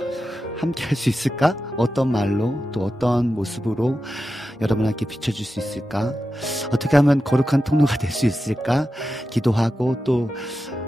함께 할 수 있을까? 어떤 말로 또 어떤 모습으로 여러분에게 비춰줄 수 있을까? 어떻게 하면 거룩한 통로가 될 수 있을까? 기도하고 또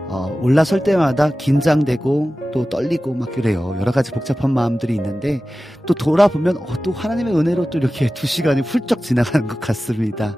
어, 올라설 때마다 긴장되고 또 떨리고 막 그래요. 여러 가지 복잡한 마음들이 있는데 또 돌아보면 어, 또 하나님의 은혜로 또 이렇게 두 시간이 훌쩍 지나가는 것 같습니다.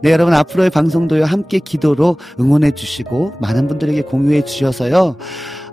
네, 여러분 앞으로의 방송도요 함께 기도로 응원해 주시고 많은 분들에게 공유해 주셔서요.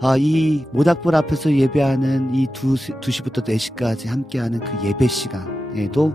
아, 이 모닥불 앞에서 예배하는 이 두, 2시부터 4시까지 함께하는 그 예배 시간에도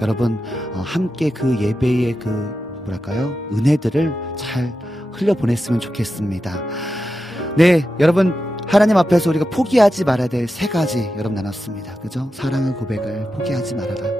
여러분 어, 함께 그 예배의 그 뭐랄까요 은혜들을 잘 흘려보냈으면 좋겠습니다. 네, 여러분 하나님 앞에서 우리가 포기하지 말아야 될 세 가지 여러분 나눴습니다. 그죠? 사랑의 고백을 포기하지 말아라.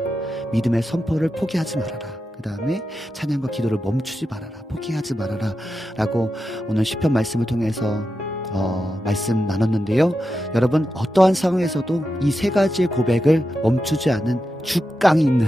믿음의 선포를 포기하지 말아라. 그 다음에 찬양과 기도를 멈추지 말아라. 포기하지 말아라. 라고 오늘 시편 말씀을 통해서 어, 말씀 나눴는데요. 여러분, 어떠한 상황에서도 이 세 가지의 고백을 멈추지 않는 죽강이 있는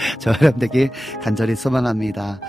저 여러분들에게 간절히 소망합니다.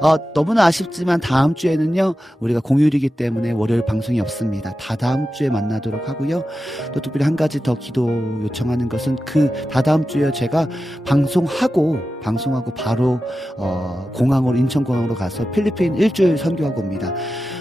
어, 너무나 아쉽지만 다음 주에는요, 우리가 공휴일이기 때문에 월요일 방송이 없습니다. 다 다음 주에 만나도록 하고요. 또 특별히 한 가지 더 기도 요청하는 것은 그 다다음 주에 제가 방송하고, 방송하고 바로, 어, 공항으로, 인천공항으로 가서 필리핀 일주일 선교하고 옵니다.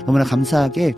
너무나 감사하게,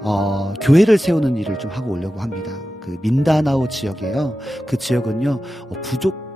어, 교회를 세우는 일을 좀 하고 오려고 합니다. 그 민다나오 지역이에요. 그 지역은요, 어, 부족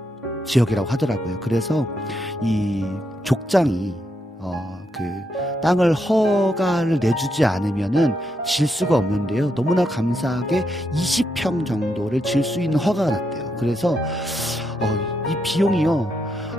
지역이라고 하더라고요. 그래서 이 족장이 어, 그 땅을 허가를 내주지 않으면은 질 수가 없는데요. 너무나 감사하게 20평 정도를 질 수 있는 허가가 났대요. 그래서 어, 이 비용이요.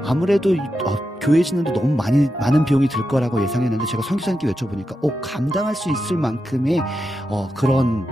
아무래도 어, 교회 짓는데 너무 많이 많은 비용이 들 거라고 예상했는데 제가 성교사님께 여쭤보니까 어, 감당할 수 있을 만큼의 어, 그런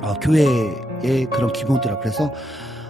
어, 교회의 그런 규모더라. 그래서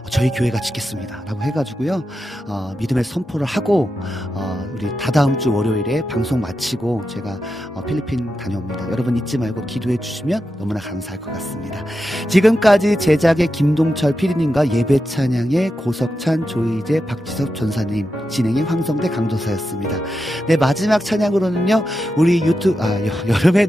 저희 교회가 짓겠습니다. 라고 해가지고요, 어, 믿음의 선포를 하고, 어, 우리 다다음 주 월요일에 방송 마치고 제가 어, 필리핀 다녀옵니다. 여러분 잊지 말고 기도해 주시면 너무나 감사할 것 같습니다. 지금까지 제작의 김동철 피디님과 예배 찬양의 고석찬, 조이재, 박지섭 전사님, 진행의 황성대 강도사였습니다. 네, 마지막 찬양으로는요, 우리 유튜브, 아, 여, 여름의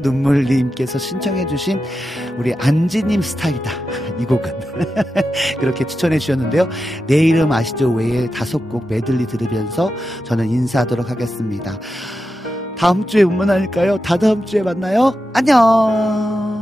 눈물님께서 신청해 주신 우리 안지님 스타일이다. 이 곡은. 그렇게 추천해 주셨 는데요. 내 이름 아시죠? 외에 다섯 곡 메들리 들으면서 저는 인사하도록 하겠습니다. 다음 주에 운문하니까요. 다다음 주에 만나요. 안녕!